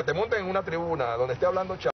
que te monten en una tribuna donde esté hablando Chávez,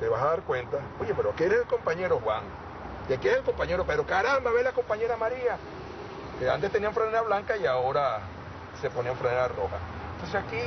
te vas a dar cuenta, oye, pero ¿qué eres el compañero Juan? Y aquí es el compañero, pero caramba, ve la compañera María, que antes tenían franela blanca y ahora se ponían franela roja. Entonces aquí...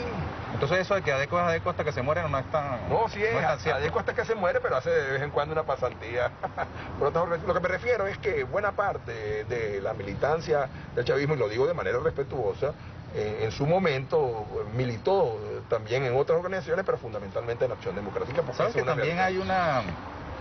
Entonces eso de que Adeco es Adeco hasta que se muere no es tan... No, sí es, Adeco hasta que se muere, pero hace de vez en cuando una pasantía. Por lo que me refiero es que buena parte de la militancia del chavismo, y lo digo de manera respetuosa, eh, en su momento militó también en otras organizaciones, pero fundamentalmente en la Acción Democrática. ¿Sabes que también hay una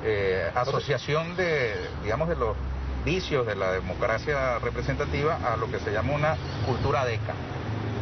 eh, asociación de, digamos, de los vicios de la democracia representativa a lo que se llama una cultura deca?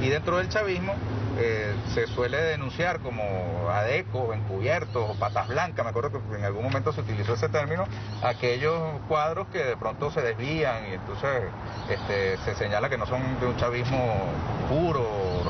Y dentro del chavismo eh, se suele denunciar como adecos, encubiertos o patas blancas, me acuerdo que en algún momento se utilizó ese término, aquellos cuadros que de pronto se desvían y entonces este, se señala que no son de un chavismo puro,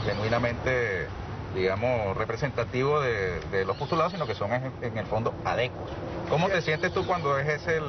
genuinamente digamos, representativo de, los postulados, sino que son en, el fondo adecos. ¿Cómo te sientes tú cuando es el,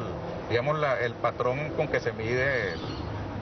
digamos, el patrón con que se mide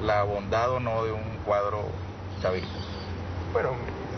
la bondad o no de un cuadro chavista? Bueno,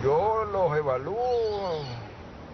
yo los evalúo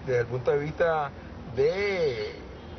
desde el punto de vista de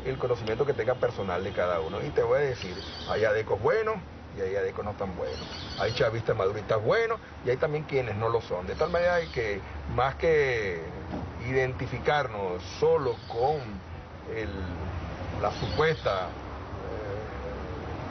el conocimiento que tenga personal de cada uno. Y te voy a decir, hay adecos buenos y hay adecos no tan buenos. Hay chavistas maduristas buenos y hay también quienes no lo son. De tal manera que más que identificarnos solo con la supuesta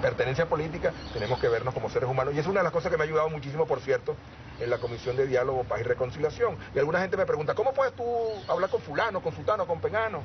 pertenencia política, tenemos que vernos como seres humanos. Y es una de las cosas que me ha ayudado muchísimo, por cierto, en la Comisión de Diálogo, Paz y Reconciliación. Y alguna gente me pregunta, ¿cómo puedes tú hablar con fulano, con sultano, con pengano?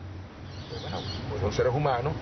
Pues bueno, pues son seres humanos,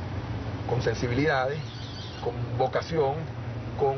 con sensibilidades, con vocación, con,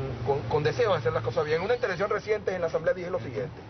con, deseo de hacer las cosas bien. Una intervención reciente en la Asamblea dije lo siguiente,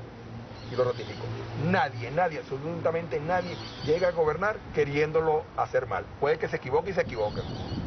y lo ratifico. Nadie, nadie, absolutamente nadie llega a gobernar queriéndolo hacer mal. Puede que se equivoque y se equivoque,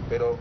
pero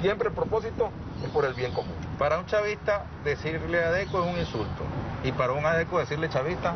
Siempre el propósito es por el bien común. Para un chavista decirle adeco es un insulto. Y para un adeco decirle chavista,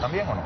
¿también o no?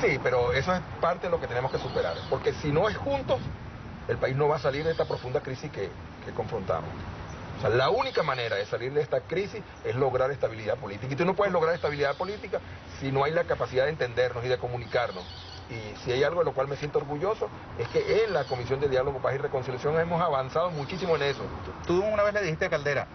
Sí, pero eso es parte de lo que tenemos que superar. Porque si no es juntos, el país no va a salir de esta profunda crisis que, que confrontamos. O sea, la única manera de salir de esta crisis es lograr estabilidad política. Y tú no puedes lograr estabilidad política si no hay la capacidad de entendernos y de comunicarnos y si hay algo de lo cual me siento orgulloso, es que en la Comisión de Diálogo, Paz y Reconciliación hemos avanzado muchísimo en eso. Tú una vez le dijiste a Caldera,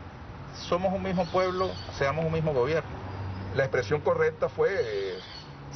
somos un mismo pueblo, seamos un mismo gobierno. La expresión correcta fue, eh,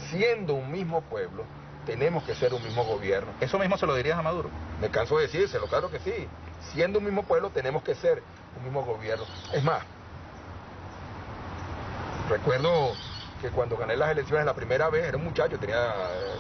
siendo un mismo pueblo, tenemos que ser un mismo gobierno. ¿Eso mismo se lo dirías a Maduro? Me canso de decírselo, claro que sí. Siendo un mismo pueblo, tenemos que ser un mismo gobierno. Es más, recuerdo que cuando gané las elecciones la primera vez, era un muchacho, tenía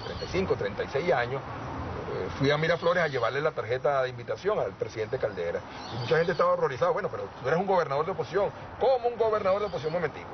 35, eh, 36 años, eh, fui a Miraflores a llevarle la tarjeta de invitación al presidente Caldera. Y mucha gente estaba horrorizada, bueno, pero tú eres un gobernador de oposición. ¿Cómo un gobernador de oposición? Un momentico.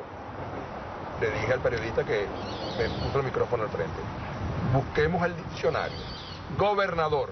Le dije al periodista que me puso el micrófono al frente. Busquemos el diccionario. Gobernador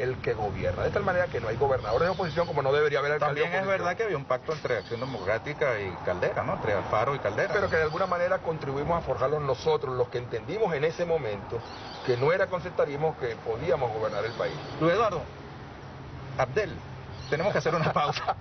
el que gobierna. De tal manera que no hay gobernadores de oposición como no debería haber También es verdad que había un pacto entre Acción Democrática y Caldera, ¿no? Entre Alfaro y Caldera. Pero que de alguna manera contribuimos a forjarlo nosotros, los que entendimos en ese momento que no era conceptarismo que podíamos gobernar el país. Luis Eduardo, Abdel, tenemos que hacer una pausa.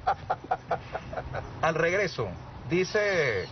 Al regreso, dice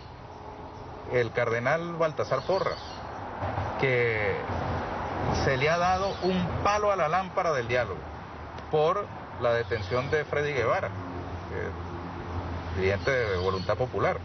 el cardenal Baltasar Porras que se le ha dado un palo a la lámpara del diálogo por la detención de Freddy Guevara, cliente de Voluntad Popular.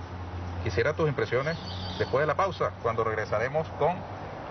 Quisiera tus impresiones después de la pausa, cuando regresaremos con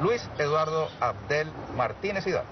Luis Eduardo Abdel Martínez Hidalgo.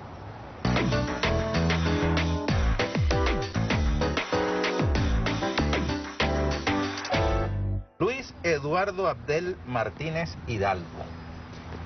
Luis Eduardo Abdel Martínez Hidalgo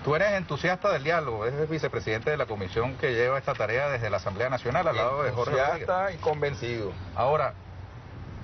Tú eres entusiasta del diálogo, eres vicepresidente de la comisión que lleva esta tarea desde la Asamblea Nacional al lado de Jorge Entusiasta y convencido. Ahora,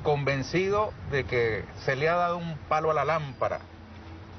convencido de que se le ha dado un palo a la lámpara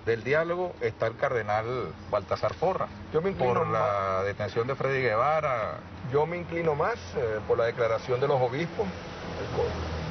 del diálogo está el cardenal Baltasar Porra. Yo me inclino por la detención de Freddy Guevara. Yo me inclino más eh, por la declaración de los obispos,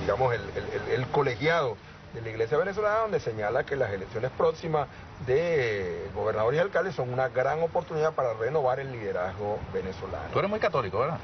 digamos el colegiado de la Iglesia venezolana, donde señala que las elecciones próximas de gobernadores y alcaldes son una gran oportunidad para renovar el liderazgo venezolano. Tú eres muy católico, ¿verdad?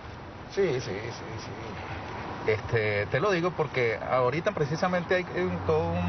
Sí, sí, sí, sí. Este, te lo digo porque ahorita precisamente hay toda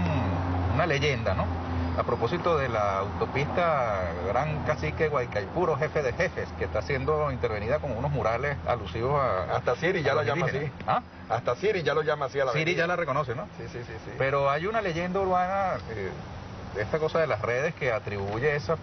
una leyenda, ¿no? A propósito de la autopista Gran Cacique Guaycaipuro, jefe de jefes, que está siendo intervenida con unos murales alusivos a... Hasta Siri ya lo llama así. ¿Ah? Hasta Siri ya lo llama así a la Siri ya la reconoce, ¿no? Sí, sí, sí, sí. Pero hay una leyenda urbana, eh, de esta cosa de las redes, que atribuye esa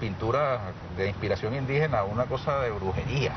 pintura de inspiración indígena a una cosa de brujería.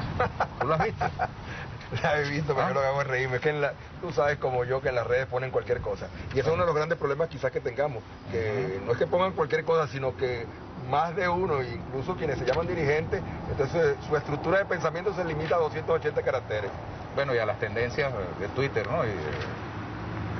¿Tú lo has visto? La he visto, pero no lo hago reírme. Es que la, tú sabes como yo que en las redes ponen cualquier cosa. Y ese es uno de los grandes problemas quizás que tengamos. Que no es que pongan cualquier cosa, sino que más de uno, incluso quienes se llaman dirigentes, entonces su estructura de pensamiento se limita a 280 caracteres. Bueno, y a las tendencias de Twitter, ¿no? Y,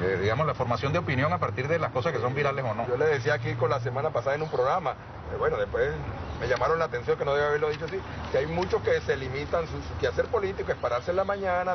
eh, digamos, la formación de opinión a partir de las cosas que son virales o no. Yo le decía aquí con la semana pasada en un programa, eh, bueno, después me llamaron la atención que no debe haberlo dicho así, que hay muchos que se limitan su, su quehacer político, es pararse en la mañana,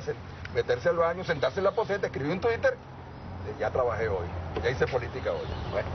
meterse al baño, sentarse en la poseta, escribir un Twitter, eh, ya trabajé hoy, ya hice política hoy. Bueno,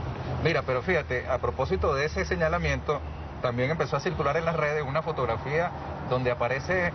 mira, pero fíjate, a propósito de ese señalamiento, también empezó a circular en las redes una fotografía donde aparece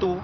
tú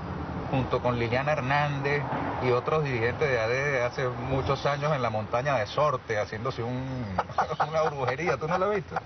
junto con Liliana Hernández y otros dirigentes de AD hace muchos años en la montaña de Sorte, haciéndose un, una brujería. ¿Tú no lo has visto?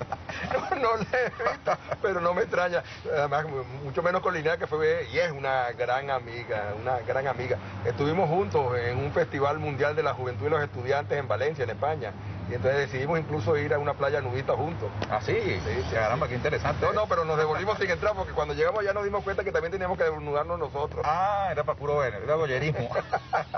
No, no lo he visto, pero no me extraña. Además, mucho menos con Liliana, que fue y es una gran amiga, una gran amiga. Estuvimos juntos en un Festival Mundial de la Juventud y los Estudiantes en Valencia, en España. Y entonces decidimos incluso ir a una playa nudista juntos. ¿Ah, sí? Sí, caramba, qué interesante. No, no, pero nos devolvimos sin entrar porque cuando llegamos ya nos dimos cuenta que también teníamos que desnudarnos nosotros. Ah, era para puro ver, era boyerismo.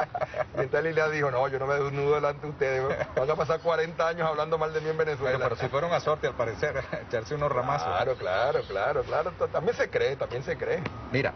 y entonces Lilia dijo, no, yo no me desnudo delante de ustedes. Van a pasar 40 años hablando mal de mí en Venezuela. pero si fueron a sorte, al parecer, echarse unos ramazos. Claro, claro, claro, claro. También se cree, también se cree. Mira,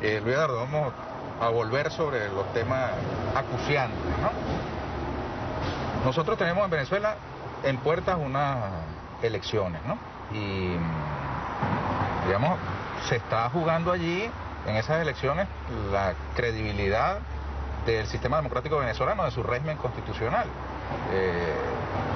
eh, Luis Eduardo, vamos a volver sobre los temas acuciantes, ¿no? Nosotros tenemos en Venezuela en puertas unas elecciones, ¿no? Y, digamos, se está jugando allí, en esas elecciones, la credibilidad del sistema democrático venezolano, de su régimen constitucional. Eh,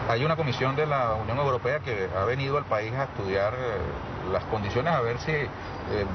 hay una comisión de la Unión Europea que ha venido al país a estudiar eh, las condiciones, a ver si eh,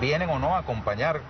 vienen o no a acompañar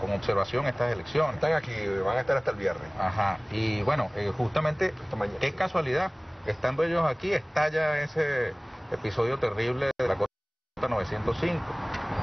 con observación estas elecciones. Están aquí, van a estar hasta el viernes. Ajá, y bueno, justamente, qué casualidad, estando ellos aquí, estalla ese episodio terrible de la Costa 905,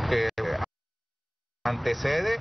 que antecede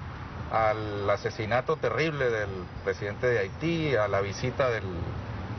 al asesinato terrible del presidente de Haití, a la visita del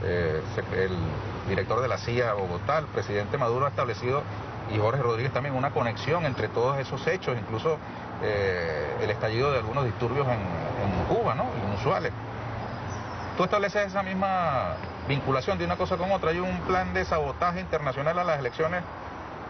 eh, el director de la CIA Bogotá, el presidente Maduro ha establecido, y Jorge Rodríguez también, una conexión entre todos esos hechos, incluso eh, el estallido de algunos disturbios en, Cuba, ¿no? Inusuales. Tú estableces esa misma vinculación de una cosa con otra. Hay un plan de sabotaje internacional a las elecciones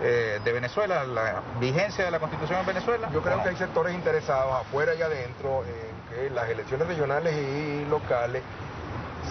eh, de Venezuela, la vigencia de la Constitución en Venezuela? Yo creo que hay sectores interesados afuera y adentro en que las elecciones regionales y locales,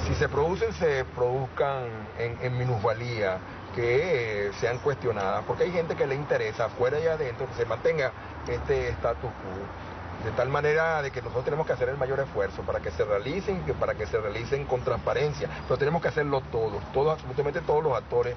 si se producen, se produzcan en, minusvalía, que sean cuestionadas, porque hay gente que le interesa afuera y adentro que se mantenga este status quo. De tal manera de que nosotros tenemos que hacer el mayor esfuerzo para que se realicen, para que se realicen con transparencia, pero tenemos que hacerlo todos, todos, absolutamente todos los actores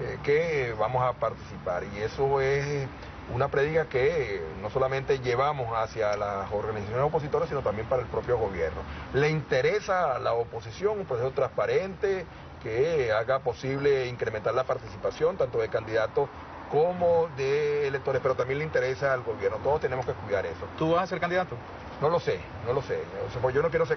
eh, que vamos a participar. Y eso es una predica que no solamente llevamos hacia las organizaciones opositoras, sino también para el propio gobierno. Le interesa a la oposición un proceso transparente que haga posible incrementar la participación tanto de candidatos como de electores, pero también le interesa al gobierno. Todos tenemos que cuidar eso. ¿Tú vas a ser candidato? No lo sé, no lo sé. Pues yo no quiero ser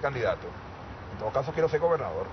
candidato. En todo caso quiero ser gobernador.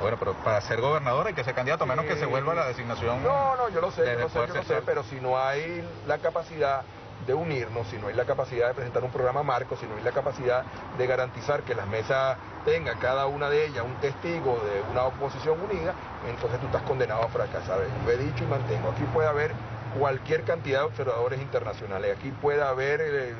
Bueno, pero para ser gobernador hay que ser candidato, a menos que se vuelva la designación. No, no, yo lo sé, yo lo sé, yo lo sé, pero si no hay la capacidad de unirnos, si no hay la capacidad de presentar un programa marco, si no hay la capacidad de garantizar que las mesas tengan cada una de ellas un testigo de una oposición unida, entonces tú estás condenado a fracasar. Lo he dicho y mantengo. Aquí puede haber cualquier cantidad de observadores internacionales. Aquí puede haber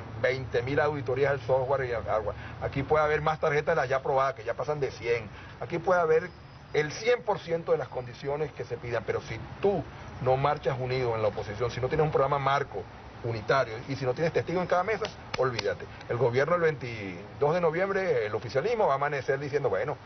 20.000 eh, auditorías del software y agua. Aquí puede haber más tarjetas de las ya aprobadas, que ya pasan de 100. Aquí puede haber el 100% de las condiciones que se pidan, pero si tú no marchas unido en la oposición, si no tienes un programa marco unitario y si no tienes testigos en cada mesa, olvídate. El gobierno el 22 de noviembre, el oficialismo va a amanecer diciendo, bueno,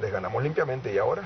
les ganamos limpiamente y ahora.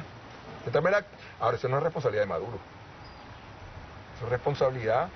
ahora eso no es responsabilidad de Maduro, es responsabilidad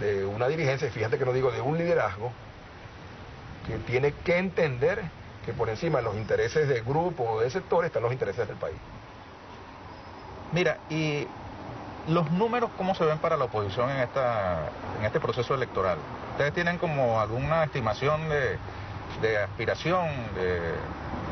de una dirigencia, y fíjate que no digo de un liderazgo, que tiene que entender que por encima de los intereses de grupo o de sector están los intereses del país. Mira, y los números, ¿cómo se ven para la oposición en, esta, en este proceso electoral? ¿Ustedes tienen como alguna estimación de, de aspiración, de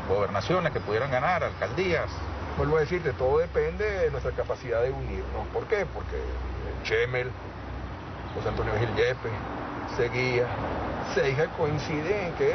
gobernaciones que pudieran ganar, alcaldías? Vuelvo a decirte, todo depende de nuestra capacidad de unirnos. ¿Por qué? Porque Chemel, José Antonio Gil Yepe, Seguía, Seija coinciden en que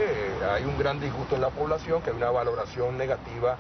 hay un gran disgusto en la población, que hay una valoración negativa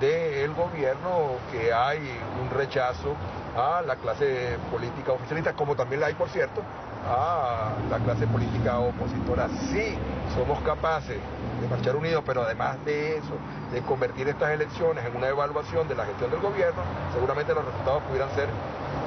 del gobierno, que hay un rechazo a la clase política oficialista, como también la hay, por cierto, a la clase política opositora. Sí, somos capaces de marchar unidos, pero además de eso, de convertir estas elecciones en una evaluación de la gestión del gobierno, seguramente los resultados pudieran ser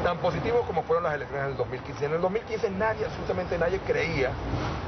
tan positivos como fueron las elecciones del 2015. En el 2015 nadie, absolutamente nadie creía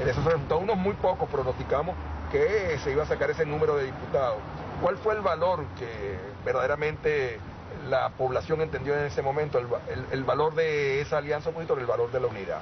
en esos resultados. Unos muy pocos pronosticamos que se iba a sacar ese número de diputados. ¿Cuál fue el valor que verdaderamente la población entendió en ese momento? El, valor de esa alianza opositora, el valor de la unidad.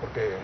Porque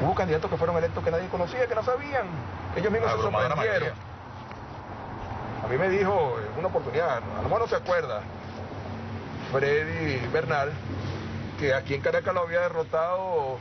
hubo candidatos que fueron electos que nadie conocía, que no sabían. Ellos mismos se sorprendieron. A mí me dijo en una oportunidad, a lo mejor no se acuerda, Freddy Bernal, que aquí en Caracas lo había derrotado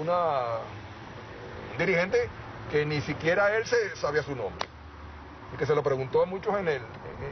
una, un dirigente que ni siquiera él se sabía su nombre. Y que se lo preguntó a muchos en el,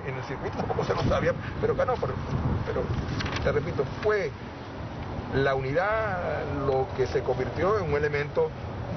en el circuito, tampoco se lo sabía, pero ganó. Pero, pero te repito, fue la unidad lo que se convirtió en un elemento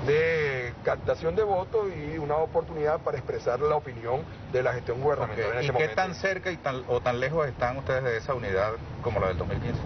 de captación de votos y una oportunidad para expresar la opinión de la gestión gubernamental en ese ¿Y qué tan cerca y tan, o tan lejos están ustedes de esa unidad como la del 2015?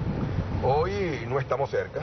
Hoy no estamos cerca,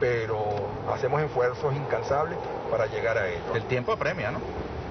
pero hacemos esfuerzos incansables para llegar a ello. El tiempo apremia, ¿no?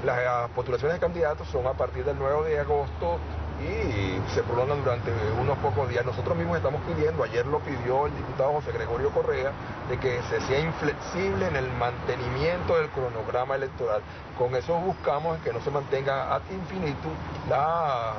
Las postulaciones de candidatos son a partir del 9 de agosto y se prolongan durante unos pocos días. Nosotros mismos estamos pidiendo, ayer lo pidió el diputado José Gregorio Correa, de que se sea inflexible en el mantenimiento del cronograma electoral. Con eso buscamos que no se mantenga ad infinitum las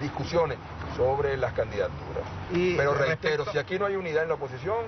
discusiones sobre las candidaturas. Pero reitero, si aquí no hay unidad en la oposición,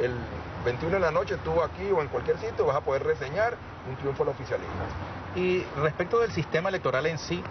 el 21 de la noche tú aquí o en cualquier sitio vas a poder reseñar un triunfo del oficialismo. Y respecto del sistema electoral en sí,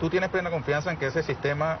¿Tú tienes plena confianza en que ese sistema,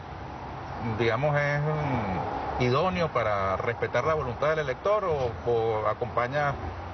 digamos, es mm, idóneo para respetar la voluntad del elector o, acompaña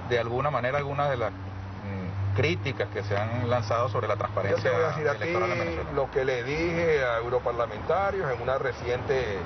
de alguna manera algunas de las mm, críticas que se han lanzado sobre la transparencia Yo te voy a decir a lo que le dije a europarlamentarios en una reciente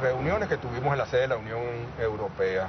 reuniones que tuvimos en la sede de la Unión Europea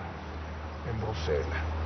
en Bruselas.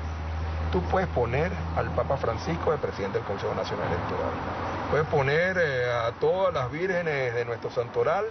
Tú puedes poner al Papa Francisco de presidente del Consejo Nacional Electoral Puedes poner eh, a todas las vírgenes de nuestro santoral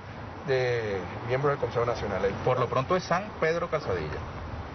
de miembros del Consejo Nacional. Por lo pronto es San Pedro Casadilla.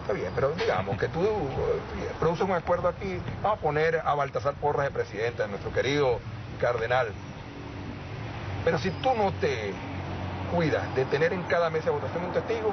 Está bien, pero digamos que tú eh, produces un acuerdo aquí, vamos a poner a Baltasar Porras de presidente, a nuestro querido cardenal. Pero si tú no te cuidas de tener en cada mesa de votación un testigo,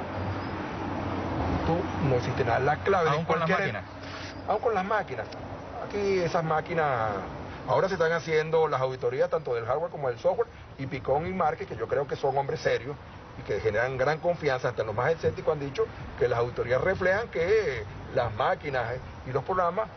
tú no hiciste nada. La clave aún con las máquinas. Aún con las máquinas. Aquí esas máquinas Ahora se están haciendo las auditorías tanto del hardware como del software y Picón y Márquez, que yo creo que son hombres serios y que generan gran confianza, hasta los más escépticos han dicho que las auditorías reflejan que las máquinas y los programas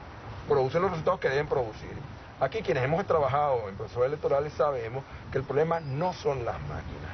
producen los resultados que deben producir. Aquí quienes hemos trabajado en procesos electorales sabemos que el problema no son las máquinas.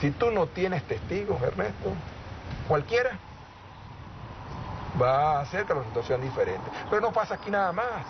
Si tú no tienes testigos, Ernesto, cualquiera va a hacer que resultados sean diferentes. Pero no pasa aquí nada más.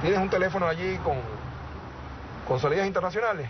¿Tienes un teléfono allí con, con salidas internacionales?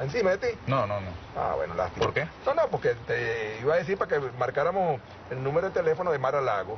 ¿Encima de ti? No, no, no. Ah, bueno, lástima. ¿Por qué? No, no, porque te iba a decir para que marcáramos el número de teléfono de Mar a Lago,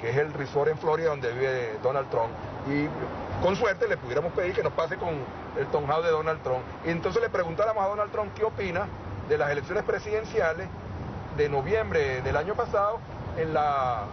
que es el resort en Florida donde vive Donald Trump. Y con suerte le pudiéramos pedir que nos pase con el tonjado de Donald Trump. Y entonces le preguntáramos a Donald Trump qué opina de las elecciones presidenciales de noviembre del año pasado en la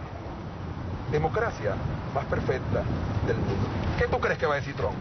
democracia más perfecta del mundo. ¿Qué tú crees que va a decir Trump?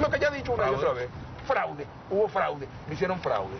Lo que ya ha dicho una y otra vez. Fraude. Hubo fraude. Me hicieron fraude.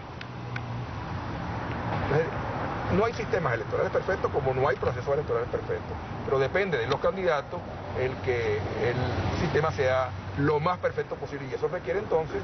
no hay sistemas electorales perfectos como no hay procesos electorales perfectos. Pero depende de los candidatos el que el sistema sea lo más perfecto posible. Y eso requiere entonces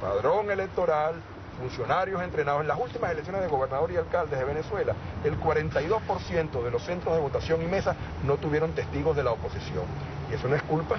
padrón electoral, funcionarios entrenados en las últimas elecciones de gobernador y alcaldes de Venezuela, el 42% de los centros de votación y mesas no tuvieron testigos de la oposición. Y eso no es culpa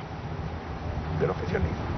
del oficialismo.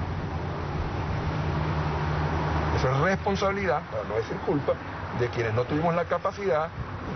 Eso es responsabilidad, para no decir culpa, de quienes no tuvimos la capacidad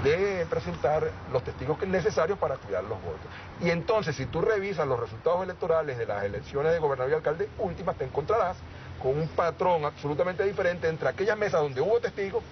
de presentar los testigos necesarios para cuidar los votos. Y entonces, si tú revisas los resultados electorales de las elecciones de gobernador y alcalde últimas, te encontrarás con un patrón absolutamente diferente entre aquellas mesas donde hubo testigos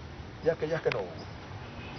y aquellas que no hubo.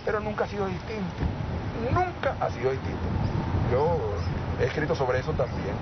Pero nunca ha sido distinto, nunca ha sido distinto. Yo he escrito sobre eso también.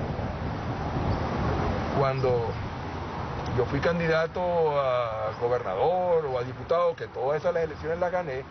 Cuando yo fui candidato a gobernador o a diputado, que todas esas elecciones las gané,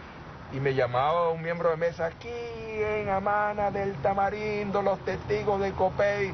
y me llamaba un miembro de mesa, aquí en Amana del Tamarindo, los testigos de Copey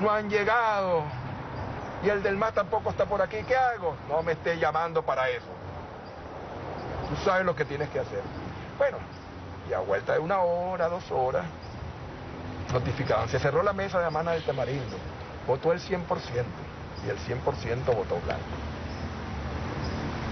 no han llegado, y el del MAS tampoco está por aquí, ¿qué hago? No me esté llamando para eso. Tú sabes lo que tienes que hacer. Bueno, y a vuelta de una hora, dos horas, notificaban, se cerró la mesa de Amana del Tamarindo, votó el 100% y el 100% votó blanco.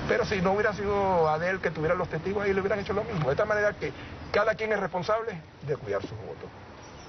Pero si no hubiera sido Adel que tuviera los testigos ahí, le hubieran hecho lo mismo. De esta manera que cada quien es responsable de cuidar sus votos.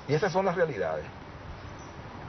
Y esas son las realidades.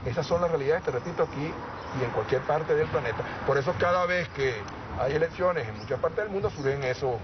Esas son las realidades, te repito, aquí y en cualquier parte del planeta. Por eso cada vez que hay elecciones en muchas partes del mundo surgen esos,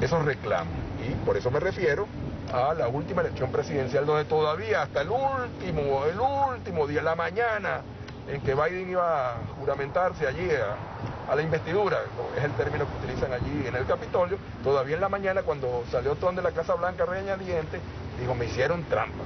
esos reclamos. Y por eso me refiero a la última elección presidencial, donde todavía hasta el último, el último día, la mañana, en que Biden iba a juramentarse allí a, la investidura, es el término que utilizan allí en el Capitolio, todavía en la mañana cuando salió Trump de la Casa Blanca reñadiente, dijo, me hicieron trampa.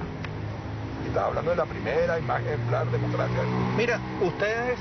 Estaba hablando de la primera imagen ejemplar democracia. Mira, ustedes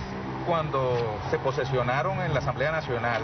cuando se posesionaron en la Asamblea Nacional,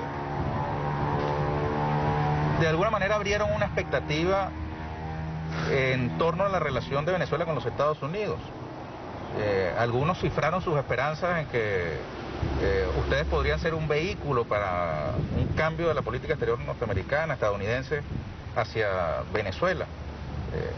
de alguna manera abrieron una expectativa en torno a la relación de Venezuela con los Estados Unidos. Eh, algunos cifraron sus esperanzas en que eh, ustedes podrían ser un vehículo para un cambio de la política exterior norteamericana, estadounidense, hacia Venezuela. Eh,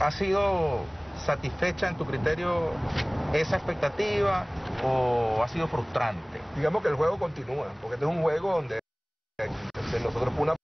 ¿Ha sido satisfecha en tu criterio esa expectativa o ha sido frustrante? Digamos que el juego continúa, porque este es un juego donde nosotros una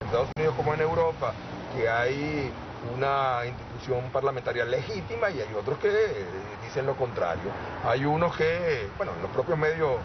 en Estados Unidos como en Europa, que hay una institución parlamentaria legítima y hay otros que dicen lo contrario. Hay unos que, bueno, los propios medios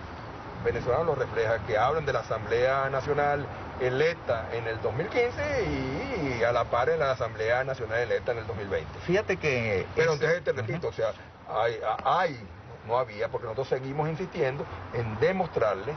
venezolanos lo reflejan, que hablan de la Asamblea Nacional electa en el 2015 y a la par en la Asamblea Nacional electa en el 2020. Fíjate que... Pero entonces te repito, o sea, hay, hay, no había, porque nosotros seguimos insistiendo en demostrarle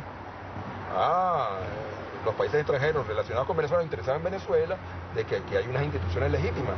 a los países extranjeros relacionados con Venezuela, interesados en Venezuela, de que aquí hay unas instituciones legítimas,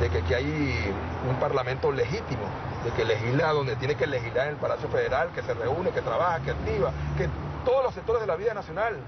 de que aquí hay un parlamento legítimo, de que legisla donde tiene que legislar en el Palacio Federal, que se reúne, que trabaja, que activa, que todos los sectores de la vida nacional.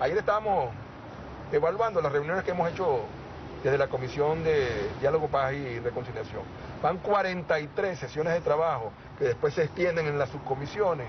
Ayer estábamos evaluando las reuniones que hemos hecho desde la Comisión de Diálogo, Paz y Reconciliación. Van 43 sesiones de trabajo que después se extienden en las subcomisiones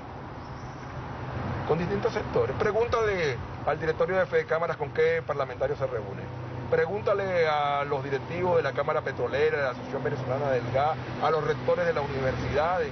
con distintos sectores. Pregúntale al directorio de Fe Cámaras con qué parlamentarios se reúne. Pregúntale a los directivos de la Cámara Petrolera, de la Asociación Venezolana del Gas, a los rectores de las universidades.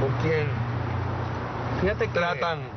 ¿Con quién? Fíjate que tratan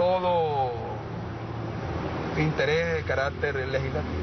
todo interés de carácter legislativo.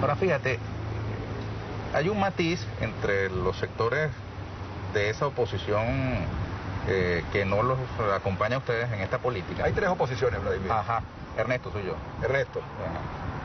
Ahora fíjate, hay un matiz entre los sectores de esa oposición eh, que no los acompaña a ustedes en esta política. Hay tres oposiciones, Vladimir. Ajá. Ernesto soy yo. Ernesto.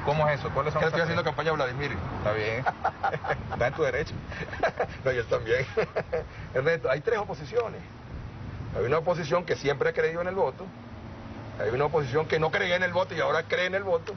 ¿Cómo es eso? ¿Cuáles son? estoy haciendo campaña a Vladimir. Está bien. Está en tu derecho. no, yo también. Ernesto, hay tres oposiciones. Hay una oposición que siempre ha creído en el voto. Hay una oposición que no creía en el voto y ahora cree en el voto.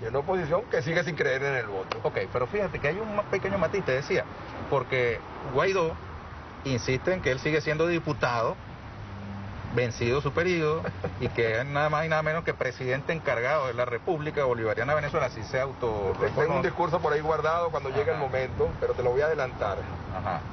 Y hay una oposición que sigue sin creer en el voto. Ok, pero fíjate que hay un pequeño matiz, te decía. Porque Guaidó insiste en que él sigue siendo diputado, vencido su periodo, y que es nada más y nada menos que presidente encargado de la República Bolivariana de Venezuela, así se auto Tengo un discurso por ahí guardado cuando llegue el momento, pero te lo voy a adelantar.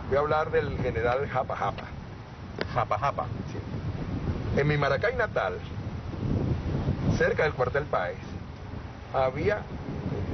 Voy a hablar del general Japa Japa. Japa Japa. Sí. En mi Maracay natal, cerca del cuartel País, había,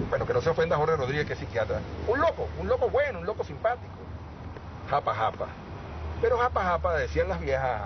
bueno, que no se ofenda Jorge Rodríguez, que es psiquiatra, un loco, un loco bueno, un loco simpático. Japa Japa. Pero Japa Japa, decían las viejas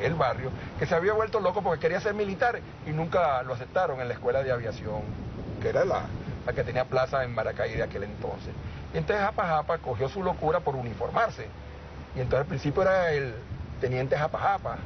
del barrio, que se había vuelto loco porque quería ser militar y nunca lo aceptaron en la escuela de aviación, que era la, la que tenía plaza en Maracay de aquel entonces. Y entonces Japa Japa cogió su locura por uniformarse. Y entonces al principio era el teniente japa japa.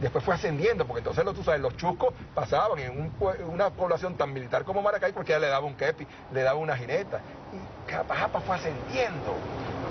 Después fue ascendiendo, porque entonces tú sabes, los chuscos pasaban en una población tan militar como Maracay, porque ya le daba un kepi, le daba una jineta. Y japa japa fue ascendiendo.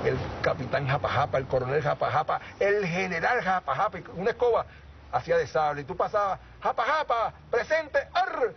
El capitán japa japa, el coronel japa japa, el general japa japa, una escoba hacía de sable. Y tú pasabas, japa japa, presente, arr.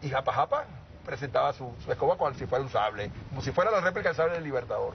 Y japa japa presentaba su, escoba como si fuera un sable, como si fuera la réplica del sable del Libertador.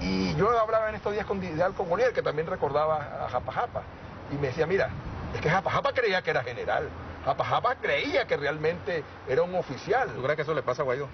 Y yo hablaba en estos días con Hidalgo Molier, que también recordaba a Japa Japa, y me decía, mira, es que Japa Japa creía que era general, Japa Japa creía que realmente era un oficial. ¿Tú crees que eso le pasa a Guaidó?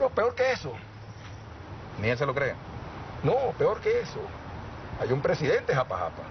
No, peor que eso. ¿Ni él se lo cree? No, peor que eso. Hay un presidente Japa Japa,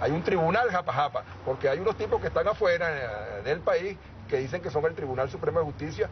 hay un tribunal Japa Japa, porque hay unos tipos que están afuera en el país que dicen que son el Tribunal Supremo de Justicia.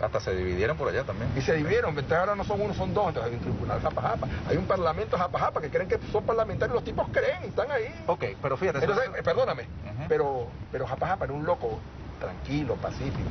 Hasta se dividieron por allá también. Y se dividieron, entonces ahora no son uno, son dos, entonces hay un tribunal japa japa, hay un parlamento japa japa que creen que son parlamentarios, los tipos creen y están ahí. Ok, pero fíjate. Entonces, eh, perdóname, pero, pero japa japa era un loco tranquilo, pacífico.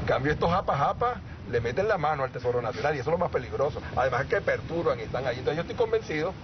En cambio, estos japa japa le meten la mano al Tesoro Nacional y eso es lo más peligroso. Además que perturban y están ahí. Entonces yo estoy convencido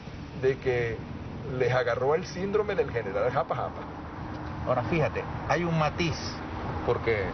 de que les agarró el síndrome del general japa japa. Ahora fíjate, hay un matiz porque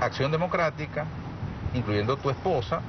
Acción Democrática, incluyendo tu esposa,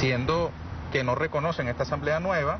siendo que no reconocen esta asamblea nueva,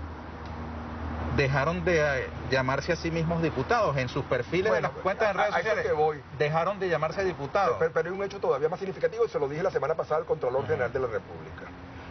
dejaron de eh, llamarse a sí mismos diputados en sus perfiles de las cuentas de redes sociales. Que voy. Dejaron de llamarse diputados. Pero, pero, hay un hecho todavía más significativo y se lo dije la semana pasada al Contralor General de la República.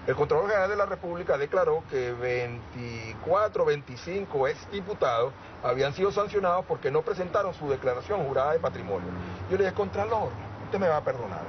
El Contralor General de la República declaró que 24, 25 exdiputados habían sido sancionados porque no presentaron su declaración jurada de patrimonio. Yo le dije, Contralor, usted me va a perdonar,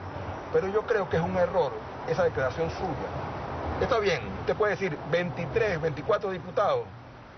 pero yo creo que es un error esa declaración suya. Está bien, usted puede decir 23, 24 diputados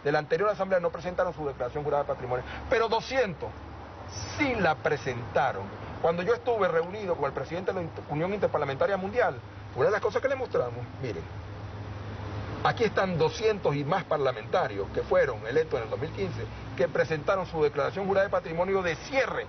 de la anterior asamblea no presentaron su declaración jurada de patrimonio, pero 200 sí la presentaron. Cuando yo estuve reunido con el presidente de la Unión Interparlamentaria Mundial, una de las cosas que le mostramos, miren, aquí están 200 y más parlamentarios que fueron electos en el 2015, que presentaron su declaración jurada de patrimonio de cierre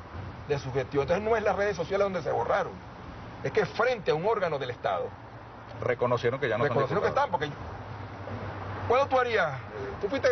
de su gestión. Entonces no es las redes sociales donde se borraron, es que frente a un órgano del Estado. Reconocieron que ya no Reconocieron que están, porque... ¿Cuándo tú harías? Tú fuiste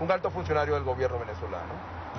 un alto funcionario del gobierno venezolano.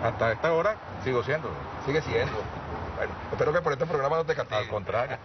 Hasta esta hora sigo siendo. Sigue siendo. Bueno, espero que por este programa no te castiguen. Al contrario.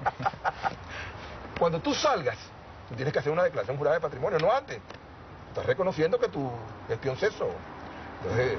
Cuando tú salgas, tú tienes que hacer una declaración jurada de patrimonio, no antes. Estás reconociendo que tu gestión cesó. Entonces,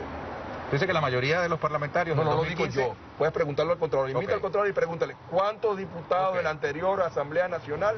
Dice que la mayoría de los parlamentarios. No, no lo digo yo. Puedes preguntarlo al control. Invita al control y pregúntale cuántos diputados de la anterior Asamblea Nacional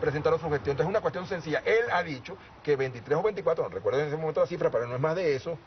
presentaron su gestión. Entonces es una cuestión sencilla. Él ha dicho que 23 o 24, no recuerdo en ese momento la cifra, pero no es más de eso,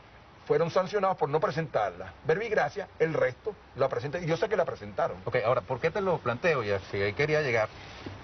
fueron sancionados por no presentarla. Verbigracia, el resto la presenta y yo sé que la presentaron. Ok, ahora, ¿por qué te lo planteo? Ya, si ahí quería llegar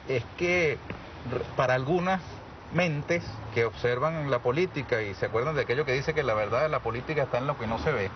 es que para algunas mentes que observan la política y se acuerdan de aquello que dice que la verdad de la política está en lo que no se ve,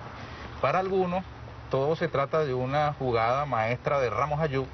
para algunos todo se trata de una jugada maestra de Ramos Ayú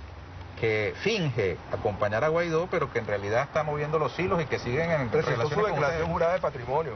que finge acompañar a Guaidó, pero que en realidad está moviendo los hilos y que siguen en Presentó su declaración jurada de patrimonio.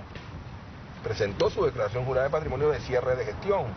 Presentó su declaración jurada de patrimonio de cierre de gestión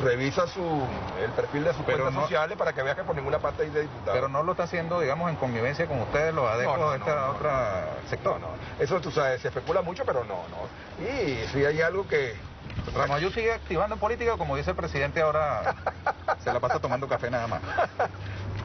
revisa su el perfil de sus cuentas sociales para que vea que por ninguna parte hay de diputado. Pero no lo está haciendo, digamos, en convivencia con ustedes, los adeptos de este otro sector. No, Eso tú sabes, se especula mucho, pero no, no. Y si hay algo que... Ramayú sigue activando en política, como dice el presidente ahora, se la pasa tomando café nada más.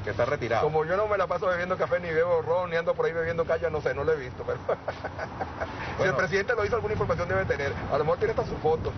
Que está retirado. Como yo no me la paso bebiendo café ni bebo ron, ni ando por ahí bebiendo calla, no sé, no lo he visto. Pero... si el presidente lo hizo, alguna información debe tener. A lo mejor tiene hasta su foto.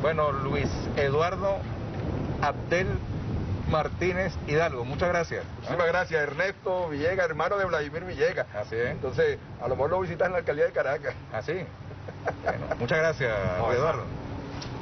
Bueno, Luis Eduardo Abdel Martínez Hidalgo, muchas gracias. Muchísimas gracias, Ernesto Villegas, hermano de Vladimir Villegas. Así es. Entonces, a lo mejor lo visitas en la alcaldía de Caracas. Así. bueno, muchas gracias, Eduardo.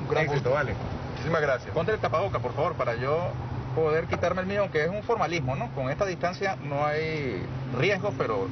Un gran éxito, vale. Muchísimas gracias. Ponte el tapaboca, por favor, para yo poder quitarme el mío, aunque es un formalismo, ¿no? Con esta distancia no hay riesgo, pero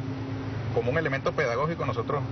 como un elemento pedagógico nosotros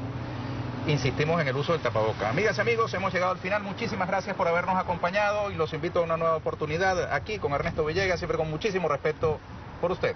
insistimos en el uso del tapaboca. Amigas y amigos, hemos llegado al final. Muchísimas gracias por habernos acompañado y los invito a una nueva oportunidad aquí con Ernesto Villegas, siempre con muchísimo respeto por usted.